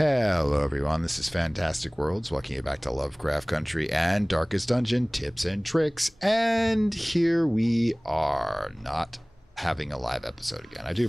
Hello everyone, this is Fantastic Worlds, welcome you back to Lovecraft Country and Darkest Dungeon Tips and Tricks, and here we are, not having a live episode again. I do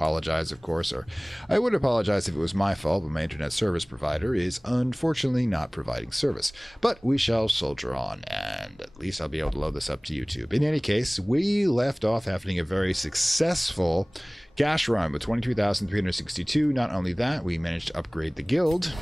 apologize, of course, or I would apologize if it was my fault, but my internet service provider is unfortunately not providing service. But we shall soldier on, and at least I'll be able to load this up to YouTube. In any case, we left off having a very successful Gash run with 22,362. Not only that, we managed to upgrade the guild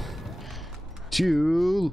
to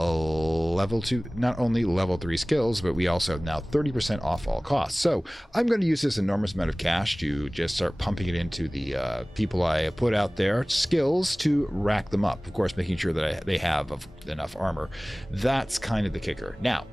level 2, not only level 3 skills, but we also have now 30% off all costs. So I'm going to use this enormous amount of cash to just start pumping it into the uh, people I put out there, skills to rack them up. Of course, making sure that I, they have enough armor. That's kind of the kicker. Now,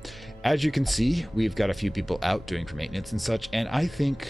as you can see, we've got a few people out doing for maintenance and such, and I think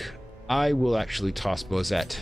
I will actually toss Bozette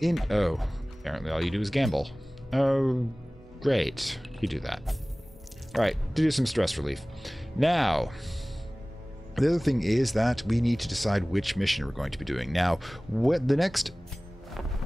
in. Oh, apparently all you do is gamble. Oh, great. You do that. All right, to do some stress relief. Now, the other thing is that we need to decide which mission we're going to be doing. Now, what the next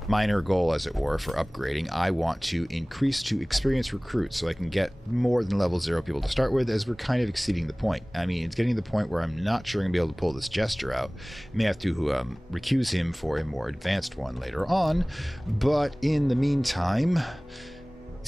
minor goal, as it were, for upgrading, I want to increase to experienced recruits so I can get more than level zero people to start with, as we're kind of exceeding the point. I mean, it's getting to the point where I'm not sure I'm going to be able to pull this gesture out. May have to um, recuse him for a more advanced one later on, but in the meantime,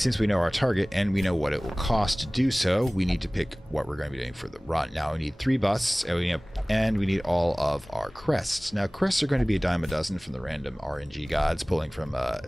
since we know our target and we know what it will cost to do so, we need to pick what we're going to be doing for the run. Now we need three busts and we, have, and we need all of our crests. Now crests are going to be a dime a dozen from the random RNG gods, pulling from uh,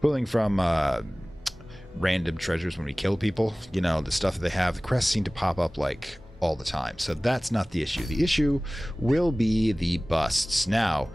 pulling from uh, random treasures when we kill people. You know the stuff that they have. The crests seem to pop up like all the time, so that's not the issue. The issue will be the busts. Now,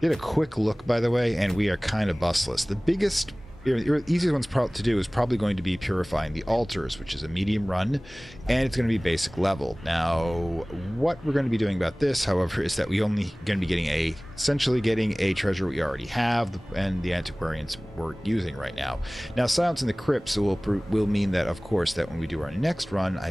did a quick look by the way, and we are kind of bustless. The biggest the easiest one's to do is probably going to be purifying the altars, which is a medium run, and it's going to be basic level. Now, what we're going to be doing about this, however, is that we only going to be getting a essentially getting a treasure we already have, and the antiquarians we're using right now. Now, silence in the crypts will will mean that, of course, that when we do our next run, I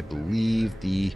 believe the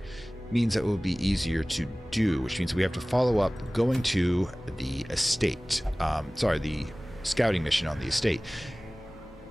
means that will be easier to do, which means we have to follow up going to the estate. Um, sorry, the scouting mission on the estate.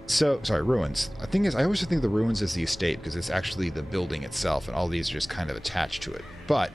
So, sorry, ruins. The thing is, I always think the ruins is the estate because it's actually the building itself, and all these are just kind of attached to it. But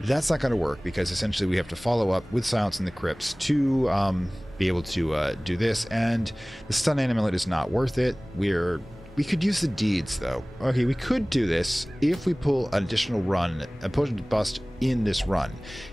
that's not going to work because essentially we have to follow up with Silence in the Crypts to um, be able to uh, do this, and the stun amulet is not worth it. We're we could use the deeds though. Okay, we could do this if we pull an additional run, a potion bust in this run.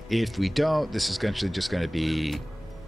If we don't, this is essentially just going to be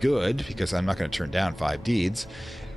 good because I'm not going to turn down five deeds.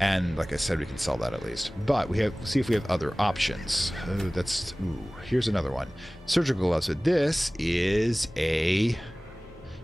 And like I said, we can sell that at least. But we have see if we have other options. Oh, that's ooh, here's another one. Surgical gloves. But this is a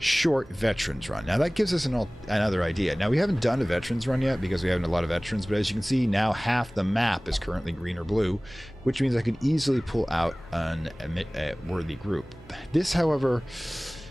short veterans run. Now that gives us an, another idea. Now we haven't done a veterans run yet because we haven't a lot of veterans, but as you can see now half the map is currently green or blue, which means I could easily pull out an a worthy group. This, however,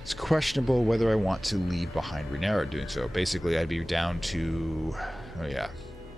it's questionable whether I want to leave behind Renera doing so. Basically, I'd be down to, oh yeah,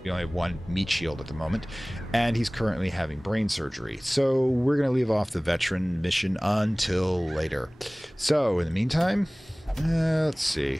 we only have one meat shield at the moment, and he's currently having brain surgery. So we're going to leave off the veteran mission until later. So in the meantime, uh, let's see.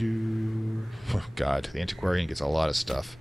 Oh God, the antiquarian gets a lot of stuff.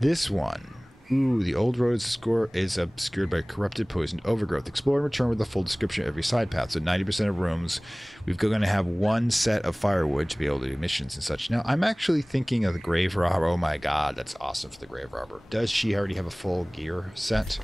This one Ooh, the old road's score is obscured by corrupted, poisoned overgrowth. Explore and return with a full description of every side path. So 90% of rooms, we're going to have one set of firewood to be able to do missions and such. Now, I'm actually thinking of the Grave Robber. Oh my god, that's awesome for the Grave Robber. Does she already have a full gear set?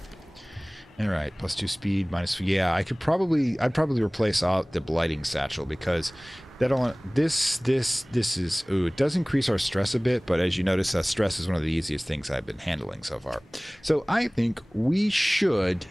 All right, plus two speed, minus yeah. I could probably, I'd probably replace out the blighting satchel because that'll this this this is ooh it does increase our stress a bit but as you notice that stress is one of the easiest things i've been handling so far. So i think we should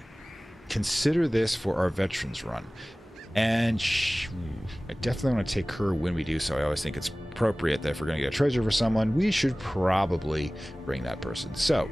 consider this for our veterans run. And i definitely want to take her when we do so i always think it's appropriate that if we're going to get a treasure for someone we should probably bring that person. So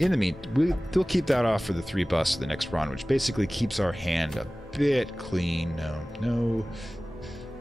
in the mean we, we'll keep that off for the three busts of the next run which basically keeps our hand a bit clean. No no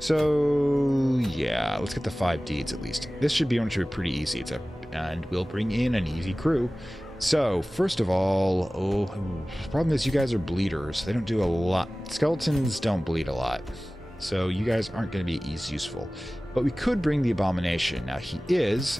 so yeah, let's get the five deeds at least. This should be on to be pretty easy. It's a, and we'll bring in an easy crew. So first of all, oh, problem is you guys are bleeders. They don't do a lot. Skeletons don't bleed a lot, so you guys aren't going to be as useful. But we could bring the abomination. Now he is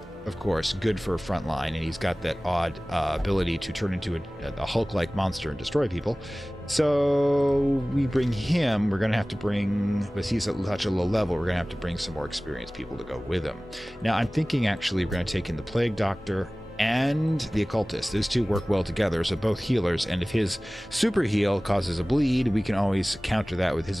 of course, good for a front line, and he's got that odd uh, ability to turn into a, a Hulk-like monster and destroy people. So we bring him. We're going to have to bring, because he's at such a low level, we're going to have to bring some more experienced people to go with him. Now, I'm thinking actually we're going to take in the Plague Doctor and the occultist. Those two work well together, so both healers. And if his super heal causes a bleed, we can always counter that with his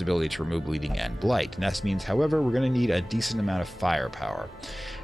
ability to remove bleeding and blight. And that means, however, we're going to need a decent amount of firepower.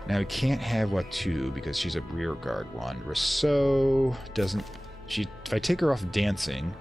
Now we can't have Uatu because she's a rear guard one. Rousseau doesn't. She if I take her off dancing,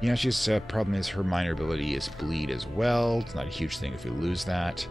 yeah, she's uh, problem is her minor ability is bleed as well. It's not a huge thing if we lose that.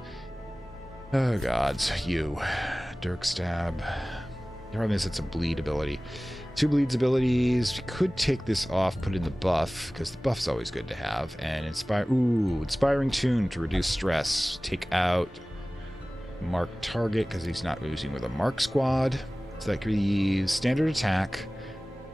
Oh gods, you, Dirk stab. The problem is it's a bleed ability. Two bleeds abilities. We could take this off, put in the buff, because the buff's always good to have. And inspire. Ooh, inspiring tune to reduce stress. Take out mark target because he's not using with a mark squad. So that could be standard attack,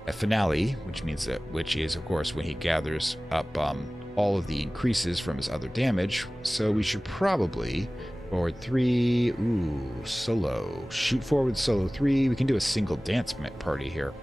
a finale, which means that which is of course when he gathers up um, all of the increases from his other damage. So we should probably Forward three. Ooh, solo. Shoot forward solo three. We can do a single dance party here.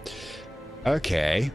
Okay.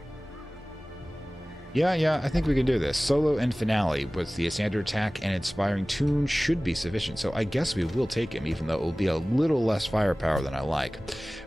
Yeah, yeah, I think we can do this. Solo and finale with the standard attack and inspiring tune should be sufficient. So I guess we will take him, even though it will be a little less firepower than I like.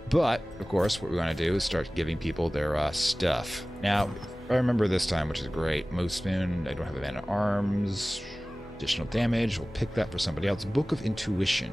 But, of course, what we're going to do is start giving people their uh, stuff. Now, I remember this time, which is great. Moose Moon, I don't have a man at arms. Additional damage, we'll pick that for somebody else. Book of Intuition.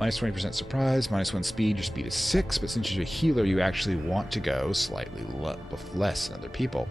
Minus 20% surprise, minus 1 speed, your speed is 6, but since you're a healer, you actually want to go slightly less than other people.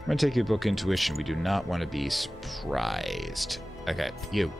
I'm going to take your Book Intuition. We do not want to be surprised. Okay, you.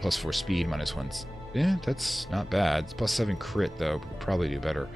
Plus 4 speed, minus 1. Yeah, that's not bad. It's plus 7 crit, though. We'll probably do better.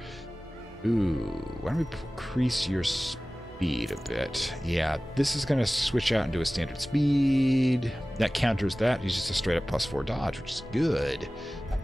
Ooh, why don't we increase your speed? Speed a bit. Yeah, this is going to switch out into a standard speed. That counters that. He's just a straight up plus four dodge, which is good.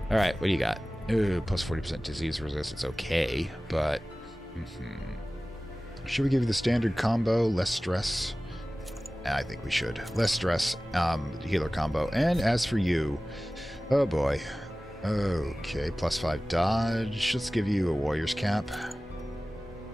All right, what do you got? Ooh, plus 40% disease resistance. Okay, but... Mm -hmm. Should we give you the standard combo? Less stress? I think we should. Less stress, um, healer combo. And as for you, oh boy. Okay, plus five dodge. Let's give you a warrior's cap.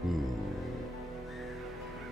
Ooh.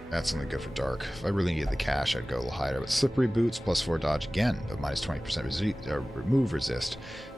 That's only good for dark. If I really needed the cash, I'd go a little higher. But slippery boots plus four dodge again, but minus 20% resi uh, remove resist,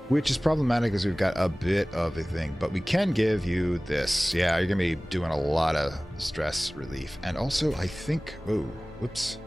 which is problematic because we've got a bit of a thing. But we can give you this. Yeah, you're gonna be doing a lot of stress relief, and also I think. Oh, whoops.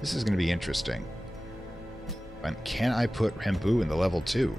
This is gonna be interesting. And can I put Hembu in the level two?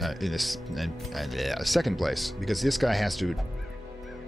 Uh, in this in, in, uh, second place because this guy has to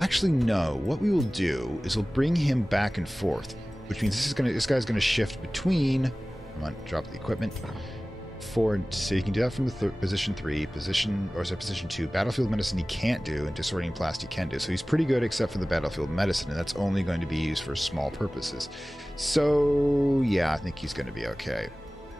Actually, no. What we will do is we'll bring him back and forth, which means this is gonna this guy's gonna shift between. Come on, drop the equipment. Forward, so you can do that from the th position three, position or sorry, position two. Battlefield medicine he can't do, and disorienting blast he can do. So he's pretty good except for the battlefield medicine, and that's only going to be used for small purposes. So yeah, I think he's going to be okay.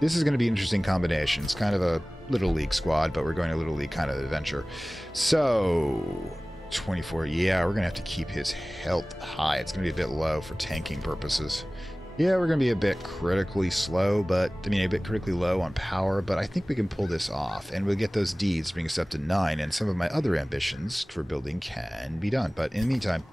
This is going to be an interesting combination. It's kind of a little league squad, but we're going a little league kind of adventure. So 24. Yeah, we're going to have to keep his health high. It's going to be a bit low for tanking purposes. Yeah, we're going to be a bit critically slow, but I mean, a bit critically low on power, but I think we can pull this off and we'll get those deeds, bring us up to 9, and some of my other ambitions for building can be done. But in the meantime,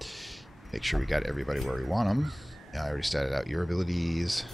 make sure we got everybody where we want them. I already started out your abilities.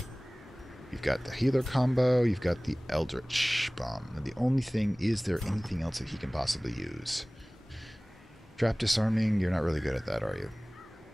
You've got the healer combo, you've got the Eldritch Bomb. The only thing, is there anything else that he can possibly use? Trap disarming, you're not really good at that, are you?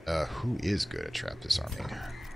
Uh, who is good at trap disarming?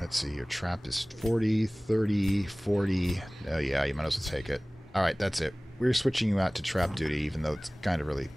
Let's see, your trap is 40, 30, 40. Oh yeah, you might as well take it. Alright, that's it. We're switching you out to trap duty, even though it's kind of really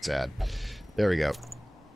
sad. There we go.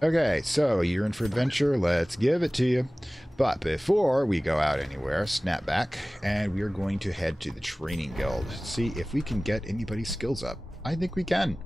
Okay, so you're in for adventure. Let's give it to you. But before we go out anywhere, snap back, and we are going to head to the training guild. See if we can get anybody's skills up. I think we can.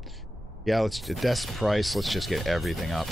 Yeah, let's at this price, let's just get everything up.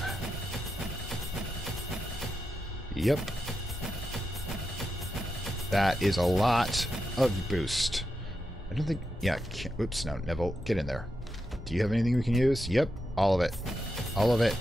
Yep. That is a lot of boost. I don't think... Yeah, oops, no, Neville, get in there. Do you have anything we can use? Yep, all of it. All of it.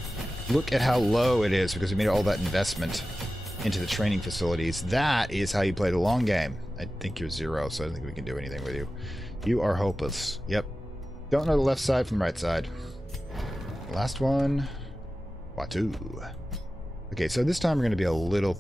Look at how low it is because we made all that investment into the training facilities. That is how you play the long game. I think you're zero, so I don't think we can do anything with you. You are hopeless. Yep, don't know the left side from the right side. last one. Watu. Okay, so this time we're going to be a little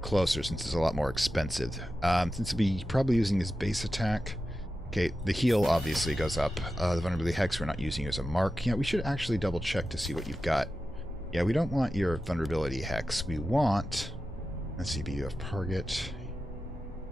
closer since it's a lot more expensive. Um, since we'll be probably using his base attack. Okay, the heal obviously goes up. Uh, the vulnerability hex we're not using as a mark. Yeah, we should actually double check to see what you've got. Yeah, we don't want your vulnerability hex. We want... Let's see, BUF target.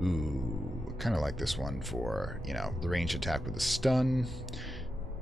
Ooh, kind of like this one for, you know, the range attack with the stun.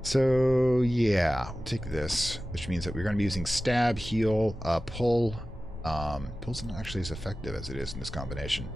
So, yeah, we'll take this, which means that we're going to be using stab, heal, uh, pull. Um, pull's not actually as effective as it is in this combination.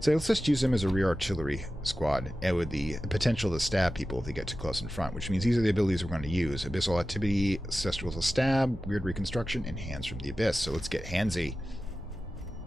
So let's just use him as a rear artillery squad, and with the potential to stab people if they get too close in front, which means these are the abilities we're going to use. Abyssal Artillery, Ancestral Stab, Wyrd Reconstruction, and Hands from the Abyss. So let's get Handsy.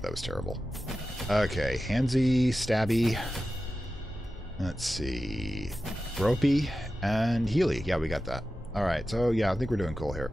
That was terrible. Okay, Handsy, Stabby. Let's see. Ropey and Healy. Yeah, we got that. All right, so yeah, I think we're doing cool here.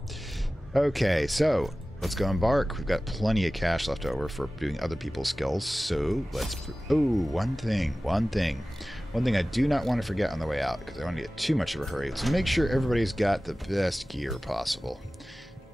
Okay, so let's go embark. We've got plenty of cash left over for doing other people's skills. So let's. Oh, one thing, one thing. One thing I do not want to forget on the way out because I don't want to get too much of a hurry. So make sure everybody's got the best gear possible.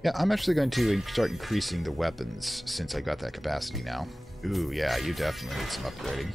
Yeah, I'm actually going to start increasing the weapons since I got that capacity now. Ooh, yeah, you definitely need some upgrading.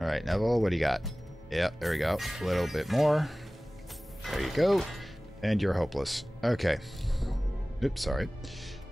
All right, Neville, what do you got? Yeah, there we go. A little bit more. There you go. And you're hopeless. Okay. Oops, sorry.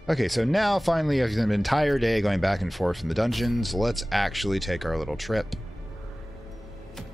Okay, so now finally, after an entire day going back and forth in the dungeons, let's actually take our little trip.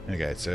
Okay, so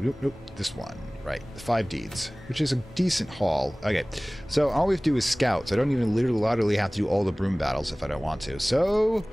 nope, nope, this one, right? The five deeds, which is a decent haul. Okay, so all we have to do is scouts. I don't even literally have to do all the broom battles if I don't want to. So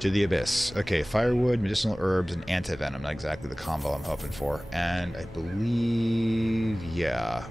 to the abyss. Okay, firewood, medicinal herbs, and anti-venom. Not exactly the combo I'm hoping for. And I believe, yeah,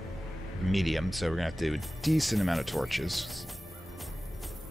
medium. So we're gonna have to do a decent amount of torches.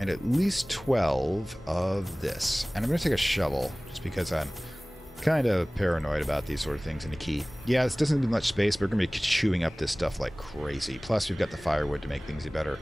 And at least 12 of this. And I'm gonna take a shovel, just because I'm kind of paranoid about these sort of things in the key. Yeah, this doesn't need much space, but we're going to be chewing up this stuff like crazy. Plus, we've got the firewood to make things better.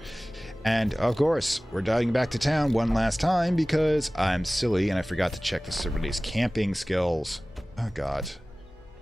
And, of course, we're diving back to town one last time because I'm silly and I forgot to check the somebody's camping skills. Oh, God.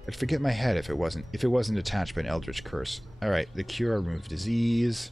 I'd forget my head if it wasn't if it wasn't attached by an eldritch curse. All right, the cure, remove disease,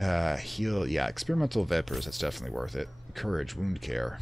uh, heal. Yeah, experimental vapors. That's definitely worth it. Courage, wound care.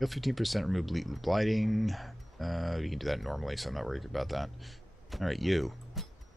Heal 15%, remove blighting. Uh, you can do that normally, so I'm not worried about that. Alright, you.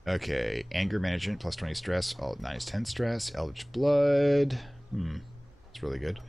Okay, anger management, plus 20 stress, all 9 is minus 10 stress, eldritch blood. Hmm, that's really good.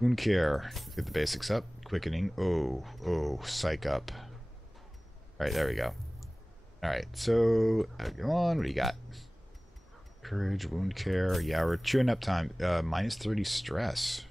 Wound care, Let's get the basics up. Quickening, oh, oh, psych up. Alright, there we go. Alright, so, go on, what do you got? Courage, wound care, yeah, we're chewing up time. Uh, minus 30 stress.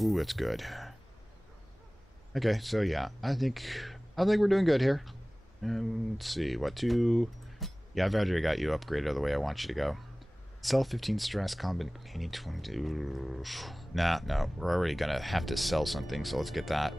Ooh, that's good. Okay, so yeah, I think I think we're doing good here. And let's see, what to... Yeah, I've already got you upgraded the way I want you to go. Sell 15 stress, combat painting 22. Nah, no, we're already gonna have to sell something, so let's get that.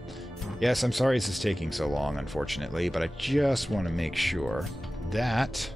Yes, I'm sorry this is taking so long, unfortunately, but I just want to make sure that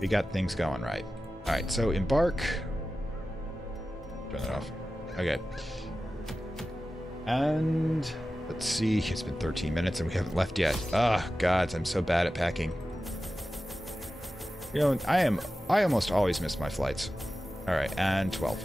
we got things going right. Alright, so embark. Turn that off. Okay. And Let's see, it's been 13 minutes and we haven't left yet. Ah, oh, gods, I'm so bad at packing. You know, I am, I almost always miss my flights. All right, and 12.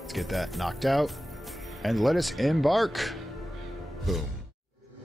Let's get that knocked out. And let us embark. Boom.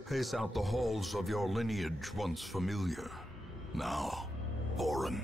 Pace out the halls of your lineage once familiar. Now, foreign.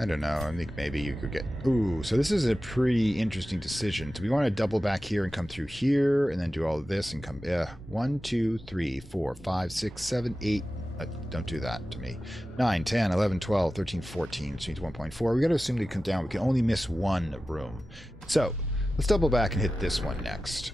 I don't know. I think maybe you could get... Ooh, so this is a pretty interesting decision. Do we want to double back here and come through here and then do all of this and come... Yeah, one, two, three, four, five, six, seven, eight... Uh, don't do that to me. 9, 10, 11, 12, 13, 14, which means 1.4. We got to assume they come down. We can only miss one room. So, let's double back and hit this one next.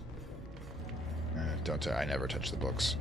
Uh, don't... I never touch the books.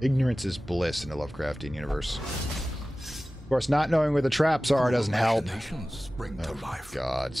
Ignorance is bliss in the Lovecraftian universe. Of course, not knowing where the traps are doesn't help. Spring to oh, life God.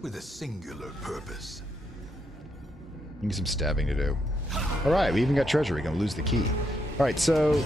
With a singular purpose. Need some stabbing to do. Alright, we even got treasure. We can lose the key. Alright, so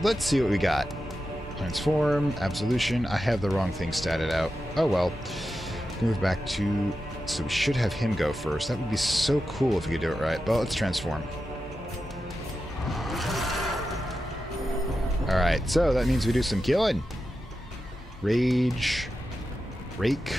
let's see what we got. Transform, Absolution. I have the wrong thing statted out. Oh well. Move back to... So we should have him go first. That would be so cool if we could do it right. But let's transform. Alright, so that means we do some killing. Rage. Rake.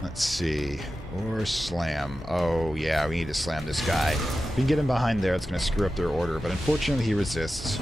Let's see. Or slam. Oh, yeah, we need to slam this guy. If we can get him behind there, it's going to screw up their order, but unfortunately he resists.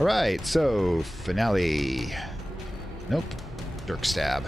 Alright, so, finale. Nope. Dirk stab.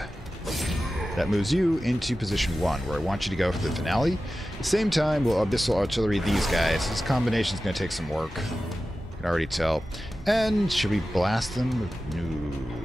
That moves you into position one, where I want you to go for the finale. At the same time, we'll Abyssal Artillery these guys. This combination is going to take some work. I can already tell. And should we blast them? No.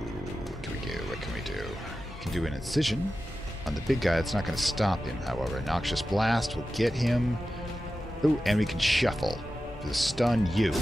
Can do an incision on the big guy. It's not going to stop him, however. Noxious Blast will get him. Ooh, and we can shuffle to stun you.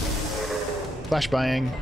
Flashbang.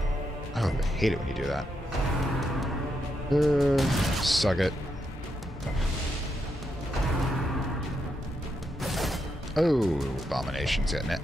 Oh, I hate it when you do that. Uh, suck it. Oh, Abomination's hitting it.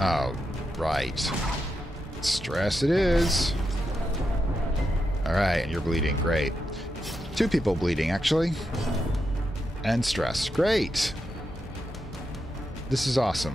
Oh, right. Stress it is. Alright, and you're bleeding. Great. Two people bleeding, actually. And stress. Great! This is awesome.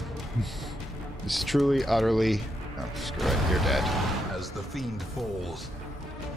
this is truly, utterly... Oh, screw it. You're dead. As the fiend falls,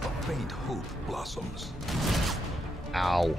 a faint hope blossoms. Ow.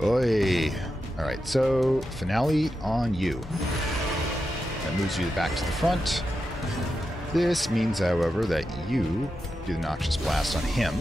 Oi. Alright, so finale on you. That moves you back to the front. This means, however, that you do the Noxious Blast on him.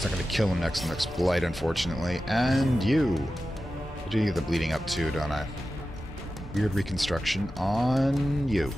It's not going to kill him next next Blight, unfortunately. And you. I do get the bleeding up too, don't I? Wyrd reconstruction on you.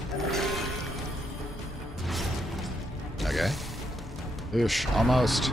Okay. Oosh, almost.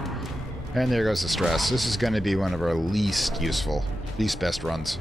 And there goes the stress. This is going to be one of our least useful, least best runs.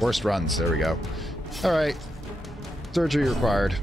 Worst runs, there we go. Alright. Surgery required.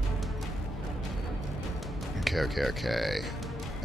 Okay, okay, okay.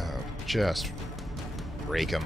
Oh, just break him.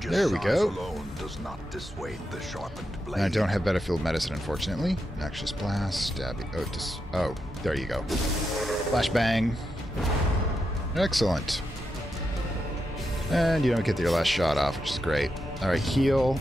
There we go. alone does not dissuade the sharpened blade. I don't have Battlefield Medicine, unfortunately. Noxious Blast, stab. Oh, dis oh, there you go. Flashbang. Excellent. And you don't get your last shot off, which is great. Alright, heal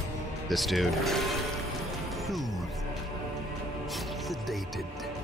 this dude.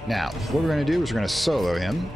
Now, what we're going to do is we're going to solo him.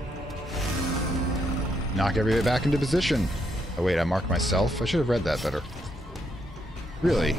Knock everybody back into position. Oh, wait, I marked myself? I should have read that better. Really?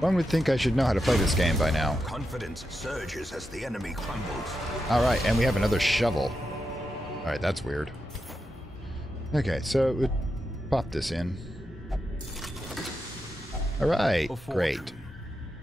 One would think I should know how to play this game by now. Confidence surges as the enemy crumbles. Alright, and we have another shovel. Alright, that's weird. Okay, so we pop this in. Alright, great.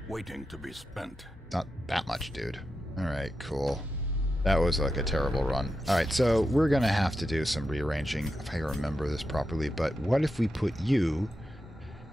Waiting to be spent. Not that much, dude. Alright, cool. That was like a terrible run. Alright, so we're gonna have to do some rearranging, if I remember this properly, but what if we put you...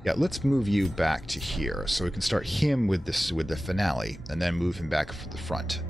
Yeah, let's move you back to here, so we can start him with this with the finale, and then move him back for the front.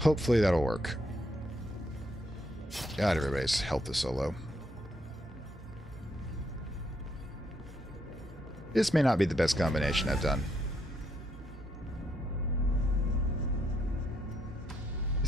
Hopefully that'll work. God, everybody's health is so low. This may not be the best combination I've done.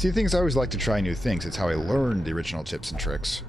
See, the thing is, I always like to try new things. It's how I learned the original tips and tricks.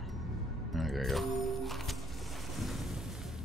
Oh, there you go.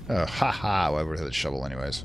Oh, haha. Well, I would have a shovel anyways.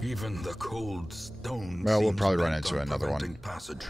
Even the cold stone. Well, we'll probably run into another one. Passage.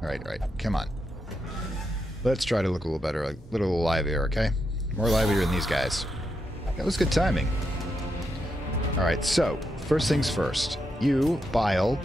Alright, alright. Come on. Let's try to look a little better, a little livelier, okay? More livelier than these guys. That was good timing. Alright, so, first things first. You, Bile,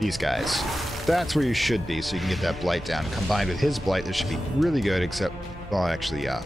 these guys. That's where you should be, so you can get that blight down. Combined with his blight, this should be really good, except, well, actually, yeah.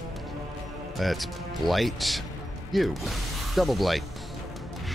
That's blight. You. Double blight.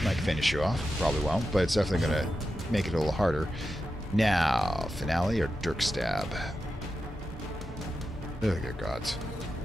Might finish you off. Probably won't, but it's definitely going to make it a little harder. Now, finale or Dirk stab? Oh, good gods.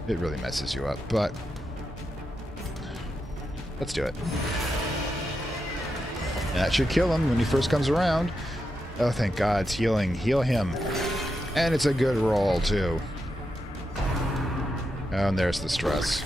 It really messes you up, but let's do it. That should kill him when he first comes around. Oh, thank God, it's healing. Heal him. And it's a good roll, too. Oh, and there's the stress.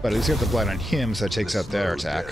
But at least got the blight on him, so that takes out their attack.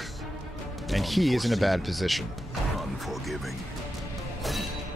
And he is in a bad position. Unforgiving.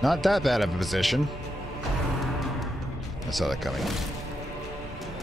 Not that bad of a position. I saw that coming.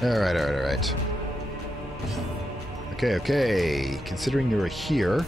Alright, alright, alright. Okay, okay. Considering you were here.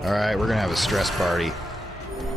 Alright, we're gonna have a stress party.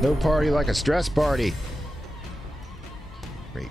No party like a stress party. Rake.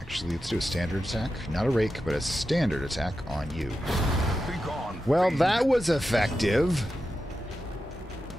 Actually, let's do a standard attack. Not a rake, but a standard attack on you. Be gone. Well, that was effective.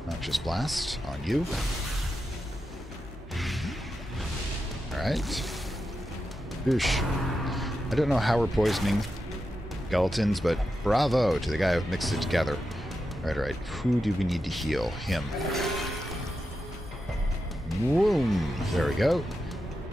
Noxious Blast on you. Alright. Boosh. I don't know how we're poisoning skeletons, but bravo to the guy who mixed it together. Alright, alright. Who do we need to heal? Him. Boom. There we go.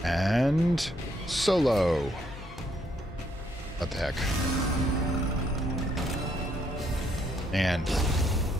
And solo. What the heck? And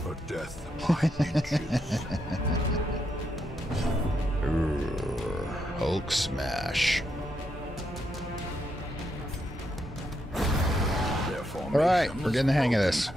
A death. Hulk smash. All right, we're getting the hang of this.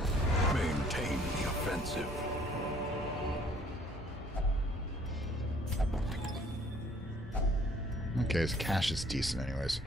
Okay, so cash is decent anyways.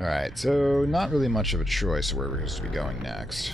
Alright, so not really much of a choice where we're supposed to be going next.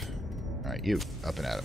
Alright, you, up and at it.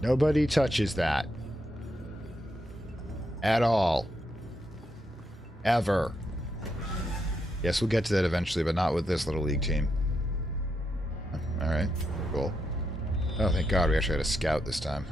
Nobody touches that. At all. Ever. Yes, we'll get to that eventually, but not with this little league team. Alright, cool. Oh, thank God we actually had a scout this time.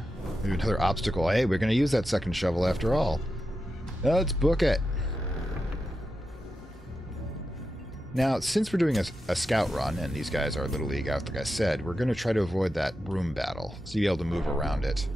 Maybe another obstacle. Hey, we're going to use that second shovel after all. Let's book it. Now, since we're doing a, a scout run, and these guys are Little League out, like I said, we're going to try to avoid that room battle, so you'll be able to move around it.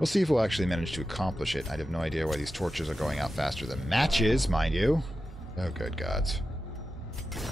We'll see if we'll actually manage to accomplish it. I have no idea why these torches are going out faster than matches, mind you. Oh, good gods.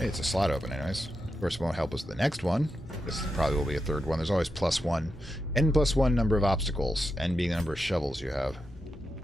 Hey, it's a slot open anyways. Of course, it won't help us with the next one. This probably will be a third one. There's always plus one. N plus one number of obstacles. N being the number of shovels you have.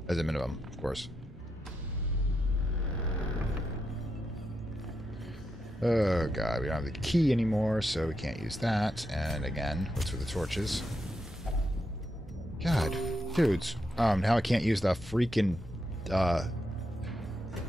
As a minimum, of course. Oh god, we don't have the key anymore, so we can't use that. And again, what's with the torches? God, dudes. Um, now I can't use the freaking uh,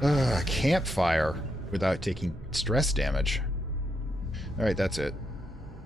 uh campfire without taking stress damage. All right, that's it.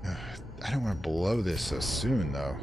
Uh, I don't want to blow this so soon, though.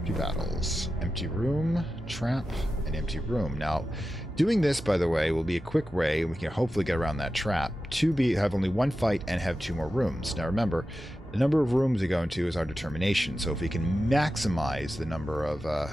Empty battles. Empty room, trap, and empty room. Now, doing this, by the way, will be a quick way, and we can hopefully get around that trap, to be have only one fight and have two more rooms. Now remember, the number of rooms we go into is our determination, so if we can maximize the number of uh,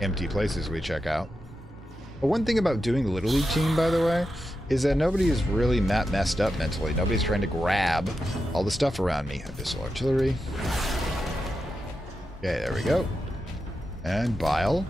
empty places we check out. But one thing about doing the Little League team, by the way, is that nobody is really ma- messed up mentally. Nobody's trying to grab all the stuff around me. Abyssal Artillery. Okay, there we go. And Bile.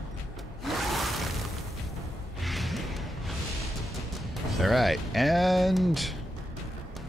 Alright, and...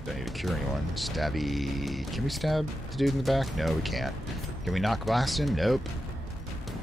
Don't need to cure anyone. Stabby... Can we stab the dude in the back? No, we can't. Can we knock blast him? Nope.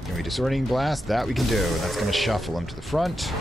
Can we disorienting blast? That we can do. And that's going to shuffle him to the front,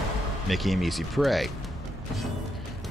making him easy prey.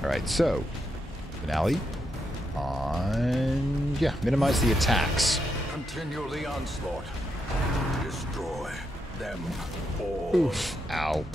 Alright, so... Finale. On... Yeah, minimize the attacks. Continue the onslaught. Destroy them all. Oof. Ow.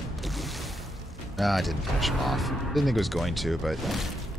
Ah, I didn't finish him off. Didn't think it was going to, but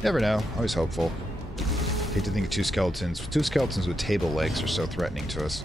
never know. Always hopeful. Hate to think of two skeletons. Two skeletons with table legs are so threatening to us.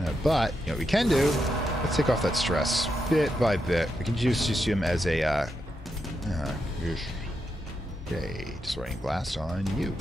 Uh, but, you know what we can do? Let's take off that stress. Bit by bit. We can just use him as a, uh... uh okay, disorienting blast on you.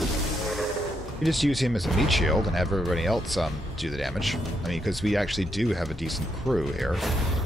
You just use him as a meat shield and have everybody else um, do the damage. I mean, because we actually do have a decent crew here.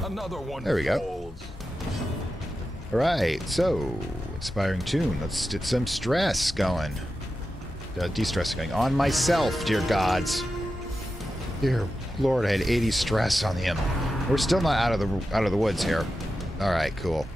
Another one There we go. falls. Alright, so, inspiring tune. Let's get some stress going. Uh, de-stress going on myself, dear gods. Dear Lord, I had 80 stress on him. We're still not out of the out of the woods here. Alright, cool.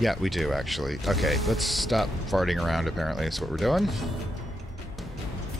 Yeah, we do, actually. Okay, let's stop farting around, apparently. That's what we're doing.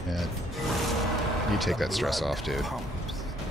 And you take that stress off, dude. Pumps.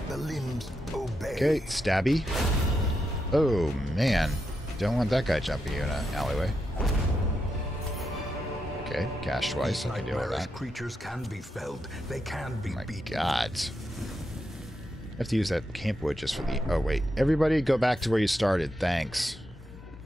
The limbs obey. Okay, stabby. Oh, man. Don't want that guy jumping you in an alleyway. Okay, cash twice. I can deal with that. creatures can be felled. They can be My beaten. God. I have to use that camp wood just for the... Oh, wait. Everybody go back to where you started. Thanks.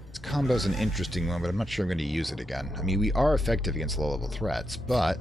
This combo's an interesting one, but I'm not sure I'm going to use it again. I mean, we are effective against low-level threats, but...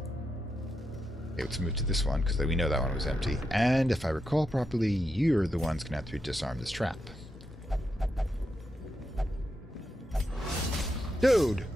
Okay, let's move to this one, because we know that one was empty. And if I recall properly, you're the ones going to have to disarm this trap. Dude,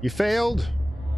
you failed?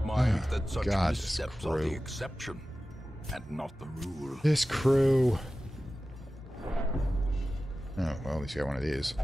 Mind that such God, missteps are the exception and not the rule. This crew. Oh, well, at least you got one of these.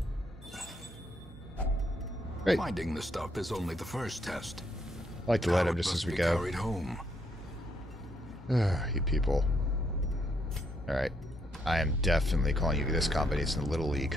Great. Finding the stuff is only the first test. I like to let him just as we go. Carried home. Ah, you people. Alright. I am definitely calling you this combination in the Little League.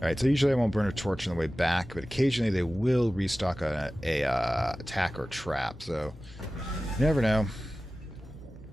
Alright, so usually I won't burn a torch on the way back, but occasionally they will restock a, a uh, attack or trap, so you never know.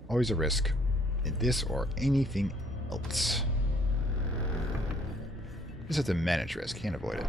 Always a risk. In this or anything else. Just have to manage risk, can't avoid it.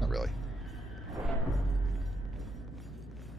Not really.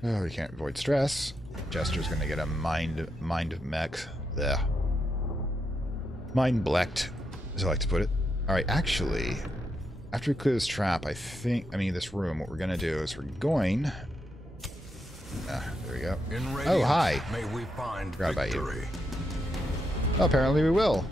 Oh, you can't avoid stress. Jester's gonna get a mind mind mech. There. Mind blecked, as I like to put it. Alright, actually, after we clear this trap, I think I mean this room, what we're gonna do is we're going Ah, there we go. In Oh, hi. May we find Forgot about you. Apparently we will.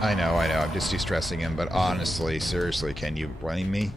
I know, I know. I'm just de-stressing him, but honestly, seriously, can you blame me?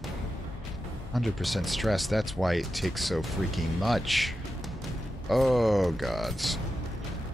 100% stress. That's why it takes so freaking much. Oh, gods.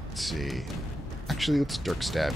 Let's see. Actually, let's Dirk stab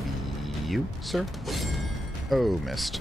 you, sir. Oh, missed.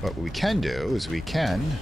What we can do is we can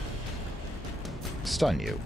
stun you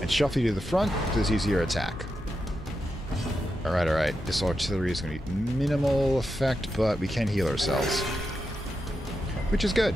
and shuffle you to the front does easier attack. Alright, alright. This artillery is going to be minimal effect, but we can heal ourselves. Which is good.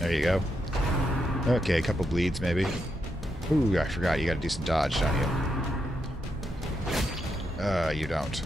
There you go. Okay, a couple bleeds maybe. Ooh, I forgot. You got a decent dodge, don't you? Uh, you don't.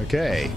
Okay.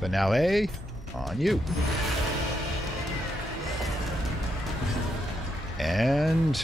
But now A, on you. And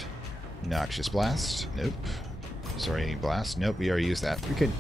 Noxious Blast. Nope. Sorry, Blast. Nope, we already used that. We could...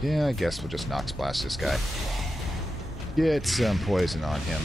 Yeah, I guess we'll just Nox Blast this guy. Get some poison on him.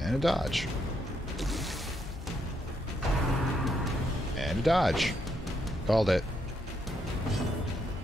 And a dodge. And a dodge. Called it.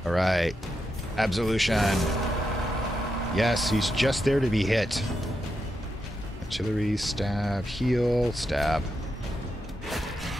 Alright. Absolution. Yes, he's just there to be hit. Artillery, stab, heal, stab.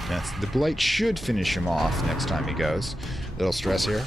That's, the blight should finish him off next time he goes. Little stress here.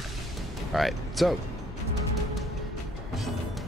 Alright, so.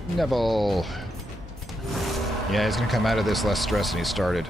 Neville. Yeah, he's gonna come out of this less stressed than he started.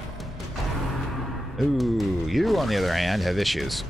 Ooh, you, on the other hand, have issues.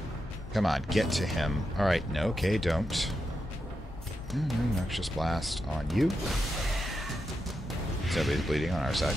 Come on, get to him. Alright, no, okay, don't. Mm, Noxious Blast on you. Somebody's bleeding on our side.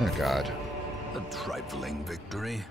Oh god. A trifling victory,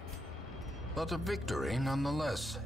but a victory nonetheless.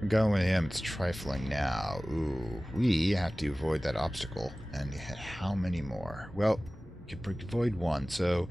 I'm going with him. It's trifling now. Ooh, we have to avoid that obstacle. And how many more? Well, we could avoid one. So,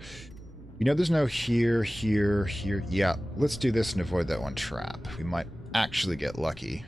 you know, there's no here, here, here. Yeah, let's do this and avoid that one trap. We might actually get lucky.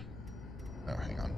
Oh, hang on.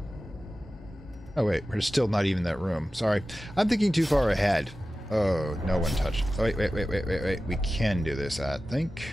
Oh, wait. We're still not even that room. Sorry. I'm thinking too far ahead. Oh, no one touched. Oh, wait, wait, wait, wait, wait, wait. We can do this, I think.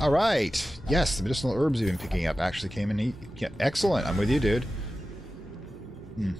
All right. Yes, the medicinal herbs you've been picking up actually came in. Yeah, excellent. I'm with you, dude. Hmm.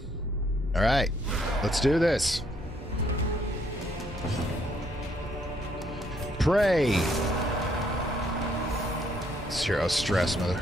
All right. Let's do this. Pray. Zero stress, mother.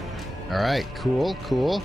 All right. Cool. Cool.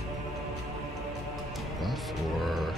Buff or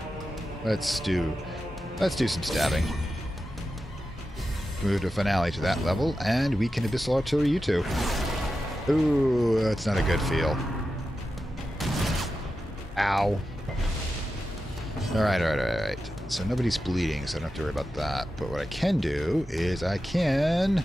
let's do let's do some stabbing. move to finale to that level, and we can Abyssal Artillery you two. Ooh, that's not a good feel. Ow. Alright, alright, alright. So nobody's bleeding, so I don't have to worry about that. But what I can do is I can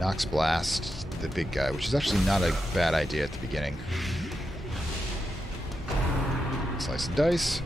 Nox Blast the big guy, which is actually not a bad idea at the beginning. Slice and dice.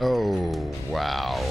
Oh, wow.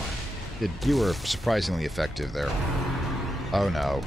You were surprisingly effective there. Oh no.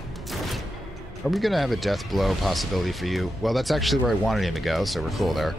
Are we going to have a death blow possibility for you? Well, that's actually where I wanted him to go, so we're cool there.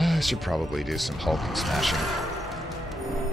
Uh, I should probably do some hulking smashing.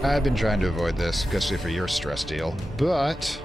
I've been trying to avoid this, especially for your stress deal, but...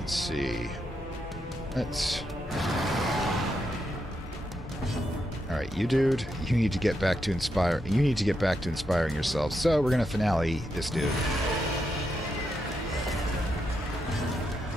Let's see. Let's... Alright, you dude, you need to get back to inspire you need to get back to inspiring yourself. So we're gonna finale this dude.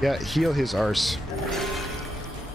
Yeah, heal his arse.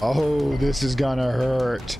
Oh, this is gonna hurt.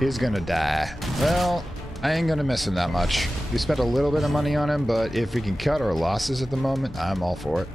He's gonna die. Well, I ain't gonna miss him that much. We spent a little bit of money on him, but if we can cut our losses at the moment, I'm all for it.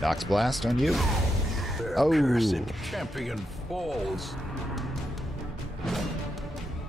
Nox Blast on you. Oh. oh. champion falls.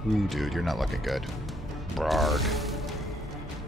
Ooh, dude, you're not looking good. Brarg.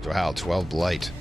Wow, 12 blight.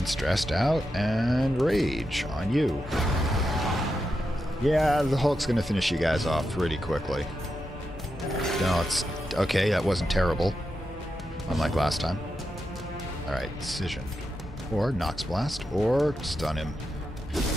And stressed out, and rage on you. Yeah, the Hulk's gonna finish you guys off pretty quickly. No, it's... Okay, that wasn't terrible. Unlike last time. Alright, Decision. Or Nox Blast, or stun him.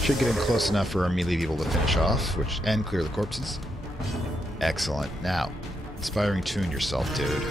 Should get him close enough for our melee people to finish off, which and clear the corpses. Excellent. Now, Inspiring tune yourself, dude.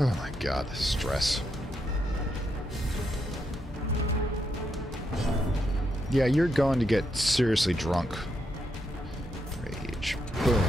Oh my god, the stress. Yeah, you're going to get seriously drunk. Rage. Boom.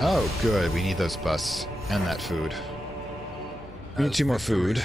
Oh, good. We need those busts and that food. We need two more food.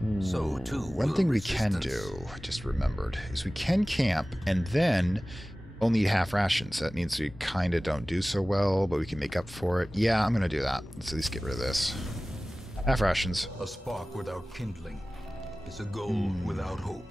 Hmm, so too One thing we can do, I just remembered, is we can camp and then only eat half rations. That means we kind of don't do so well, but we can make up for it. Yeah, I'm going to do that. Let's at least get rid of this. Half rations. A spark without kindling is a goal mm. without hope.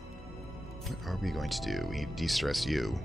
What are we going to do? We need to de-stress you.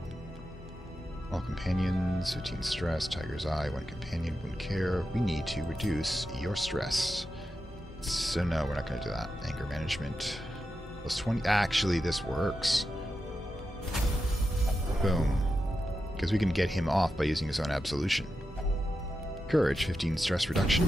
All companions, 15 stress, Tiger's Eye, one companion, one care. We need to reduce your stress. So no, we're not going to do that. Anger management. Plus 20. Actually, this works. Boom. Because we can get him off by using his own absolution. Courage, 15 stress reduction.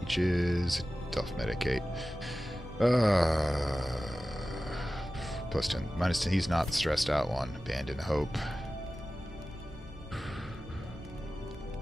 Which is tough medicate. Uh, plus 10. Minus 10. He's not stressed out one. Abandon hope.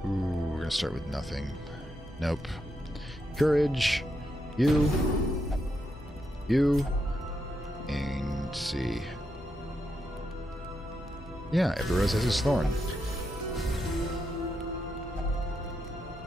Ooh, we're going to start with nothing. Nope. Courage. You. You. And see. Yeah, every rose has its thorn.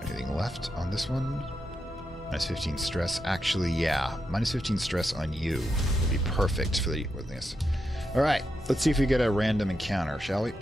Anything left on this one? Minus 15 stress. Actually, yeah. Minus 15 stress on you would be perfect for the witness. Alright, let's see if we get a random encounter, shall we?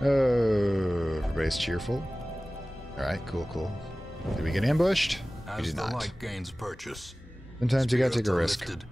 Oh, everybody's cheerful. Alright, cool, cool. Did we get ambushed? As we did not. light gains purchase, Sometimes you gotta take a risk. Lifted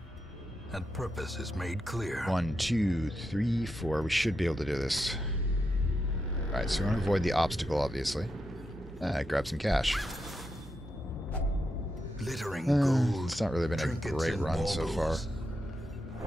and purpose is made clear. One, two, three, four. We should be able to do this. Alright, so we want to avoid the obstacle, obviously. Uh, grab some cash. Glittering uh, gold. It's not really been a great run so far.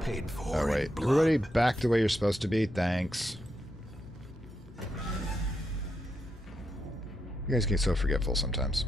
Paid for oh wait, everybody back the way you're supposed to be. Thanks. You guys get so forgetful sometimes.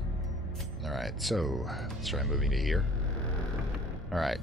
Alright, so let's try moving to here. Alright,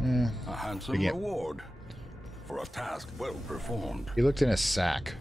a handsome Begin. reward for a task well performed. He looked in a sack.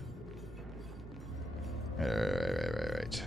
Right, right, right, right.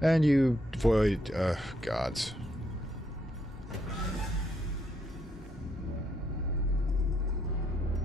And you void, uh, gods.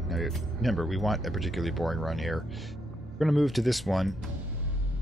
Now, remember, we want a particularly boring run here. We're going to move to this one,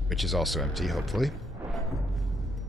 which is also empty, hopefully.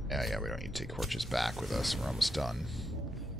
Yeah, yeah, we don't need to take torches back with us. We're almost done.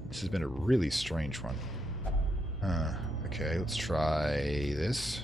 This has been a really strange one. Uh, okay, let's try this.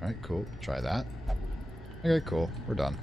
Alright, cool. Try that. Okay, cool. We're done.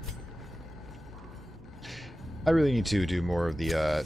I really need to do more of the uh,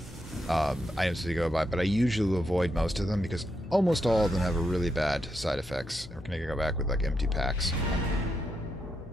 um, items to go by, but I usually avoid most of them because almost all of them have really bad side effects. We're going to go back with like empty packs?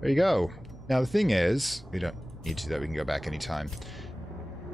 There you go. Now the thing is, we don't need to that we can go back anytime.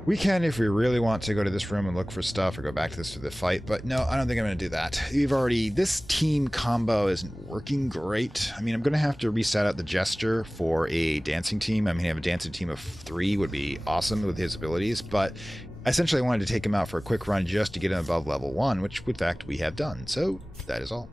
We can, if we really want to, go to this room and look for stuff or go back to this for the fight, but no, I don't think I'm going to do that. We've already... This team combo isn't working great. I mean, I'm going to have to reset out the Jester for a dancing team. I mean, have a dancing team of three would be awesome with his abilities, but essentially I wanted to take him out for a quick run just to get him above level 1, which, in fact, we have done. So, that is all.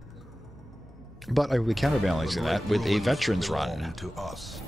But I will be counterbalancing that with a Veterans run. To us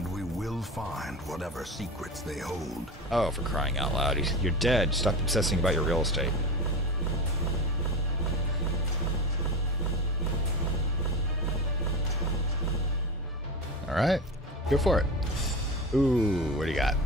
and we will find whatever secrets they hold. Oh, for crying out loud. You're dead. Stop obsessing about your real estate. Alright. Go for it. Ooh, what do you got?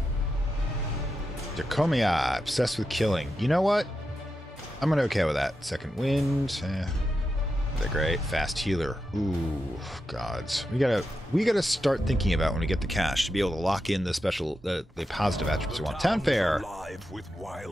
Draconia, obsessed with killing. You know what? I'm gonna okay with that. Second wind. Eh, they're great. Fast healer. Ooh, gods. We gotta we gotta start thinking about when we get the cash to be able to lock in the special the, the positive attributes we want. Town fair.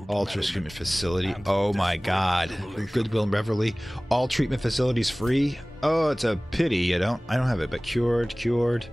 All treatment facility. Oh my god. Goodwill and Beverly. All treatment facilities free. Oh, it's a pity. I don't I don't have it, but cured, cured.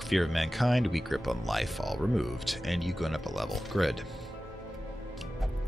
Fear of mankind, weak grip on life, all removed. And you going up a level. Grid.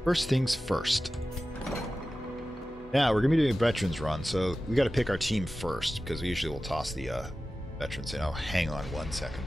First things first. Now, we're going to be doing a veterans run, so we got to pick our team first, because we usually will toss the uh, veterans in. Oh, hang on one second.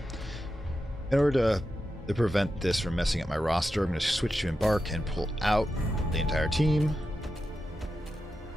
In order to, to prevent this from messing up my roster, I'm going to switch to Embark and pull out the entire team,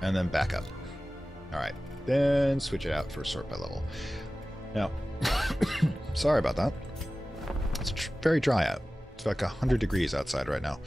and then back up. Alright, then switch it out for sort by level. Now, sorry about that. It's very dry out. It's like 100 degrees outside right now.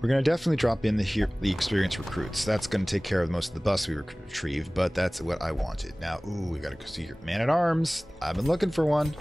We're going to definitely drop in the, the experienced recruits. That's going to take care of most of the bus we were retrieved, but that's what I wanted. Now, ooh, we got a secret man-at-arms. I've been looking for one.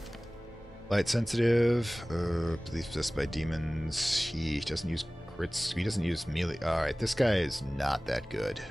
Light sensitive. Uh, possessed by demons. He doesn't use crits. He doesn't use melee. Alright, this guy is not that good.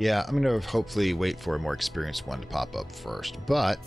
Yeah, I'm going to hopefully wait for a more experienced one to pop up first, but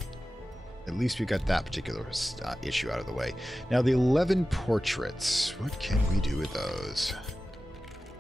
at least we got that particular uh, issue out of the way. Now, the 11 portraits. What can we do with those?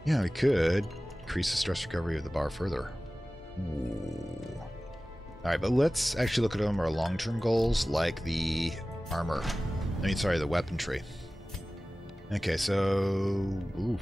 Yeah, we could increase the stress recovery of the bar further. Ooh. Alright, but let's actually look at them our long-term goals, like the armor. I mean, sorry, the weaponry. Okay, so... Oof.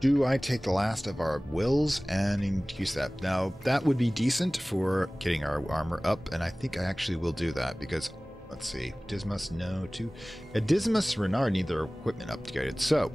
Do I take the last of our wills and increase that? Now, that would be decent for getting our armor up, and I think I actually will do that, because... Let's see. Dismas, no, two. Yeah, Dismas Renard need their equipment upgraded, so...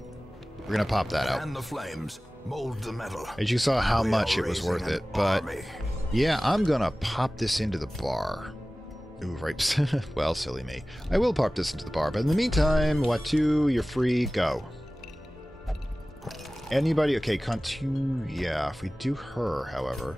We're gonna pop that out. And the flames, mold the metal. As you saw how we much it was worth it, but army. yeah, I'm gonna pop this into the bar. Ooh, right. well, silly me. I will pop this into the bar, but in the meantime, Watu, you're free, go. Anybody? Okay, Cantu, yeah, if we do her, however,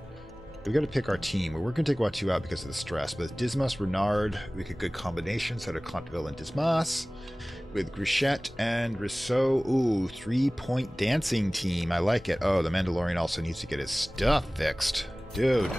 we got to pick our team. We're going to take Watu out because of the stress, but Dismas, Renard, we could good combinations out of Contville and Dismas with Grichette and Rousseau. Ooh, three-point dancing team. I like it. Oh, the Mandalorian also needs to get his stuff fixed. Dude,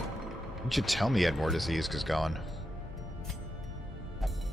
didn't you tell me he had more disease because gone?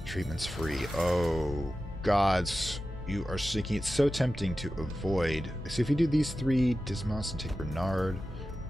Treatment's free. Oh, gods. You are sinking. It's so tempting to avoid. So if you do these three, Dismas and take Bernard.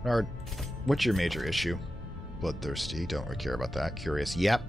Bernard, what's your major issue? Bloodthirsty. Don't really care about that. Curious. Yep.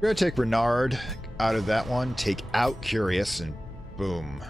We're to take Renard out of that one, take out Curious, and boom.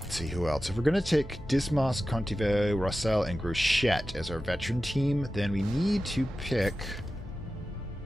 Let's see who else. If we're going to take Dismas, Contive, Russell, and Gruchette as our veteran team, then we need to pick...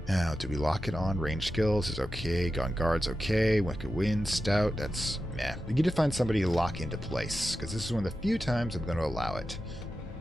Now, do we lock it on? Range skills is okay. Gone guards okay. Wicked wind, stout. That's meh. We need to find somebody to lock into place because this is one of the few times I'm going to allow it.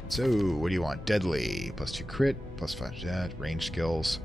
So, what do you want? Deadly plus two crit, plus five that. Range skills.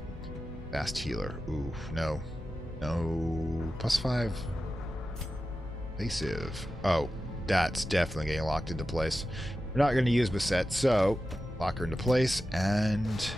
Fast healer. Ooh, no. No. Plus five. Evasive. Oh, that's definitely getting locked into place. We're not going to use Beset, so lock her into place and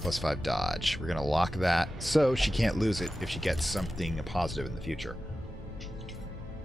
plus five dodge. We're going to lock that so she can't lose it if she gets something positive in the future.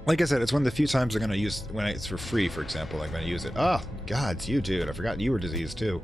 Like I said, it's one of the few times I'm going to use when it's for free, for example. I'm going to use it. Ah, oh, God, it's you, dude. I forgot you were diseased too.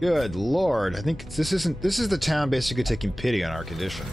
Good lord. I think this isn't this is the town basically taking pity on our condition.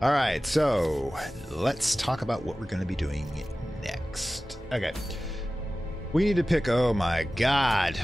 Alright, so let's talk about what we're gonna be doing next. Okay. We need to pick oh my god.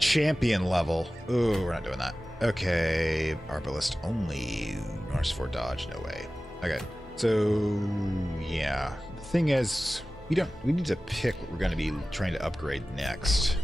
Champion level. Ooh, we're not doing that. Okay, Arbalest only. Norse for dodge, no way. Okay, so yeah. The thing is, we don't. We need to pick what we're going to be trying to upgrade next.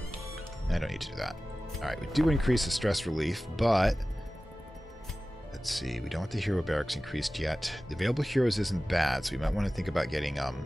I don't need to do that. All right, we do increase the stress relief, but let's see. We don't want the hero barracks increased yet. The available heroes isn't bad, so we might want to think about getting um.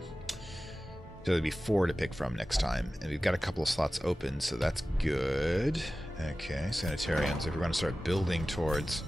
So there'll be four to pick from next time, and we've got a couple of slots open, so that's good. Okay, sanitarians. If we're going to start building towards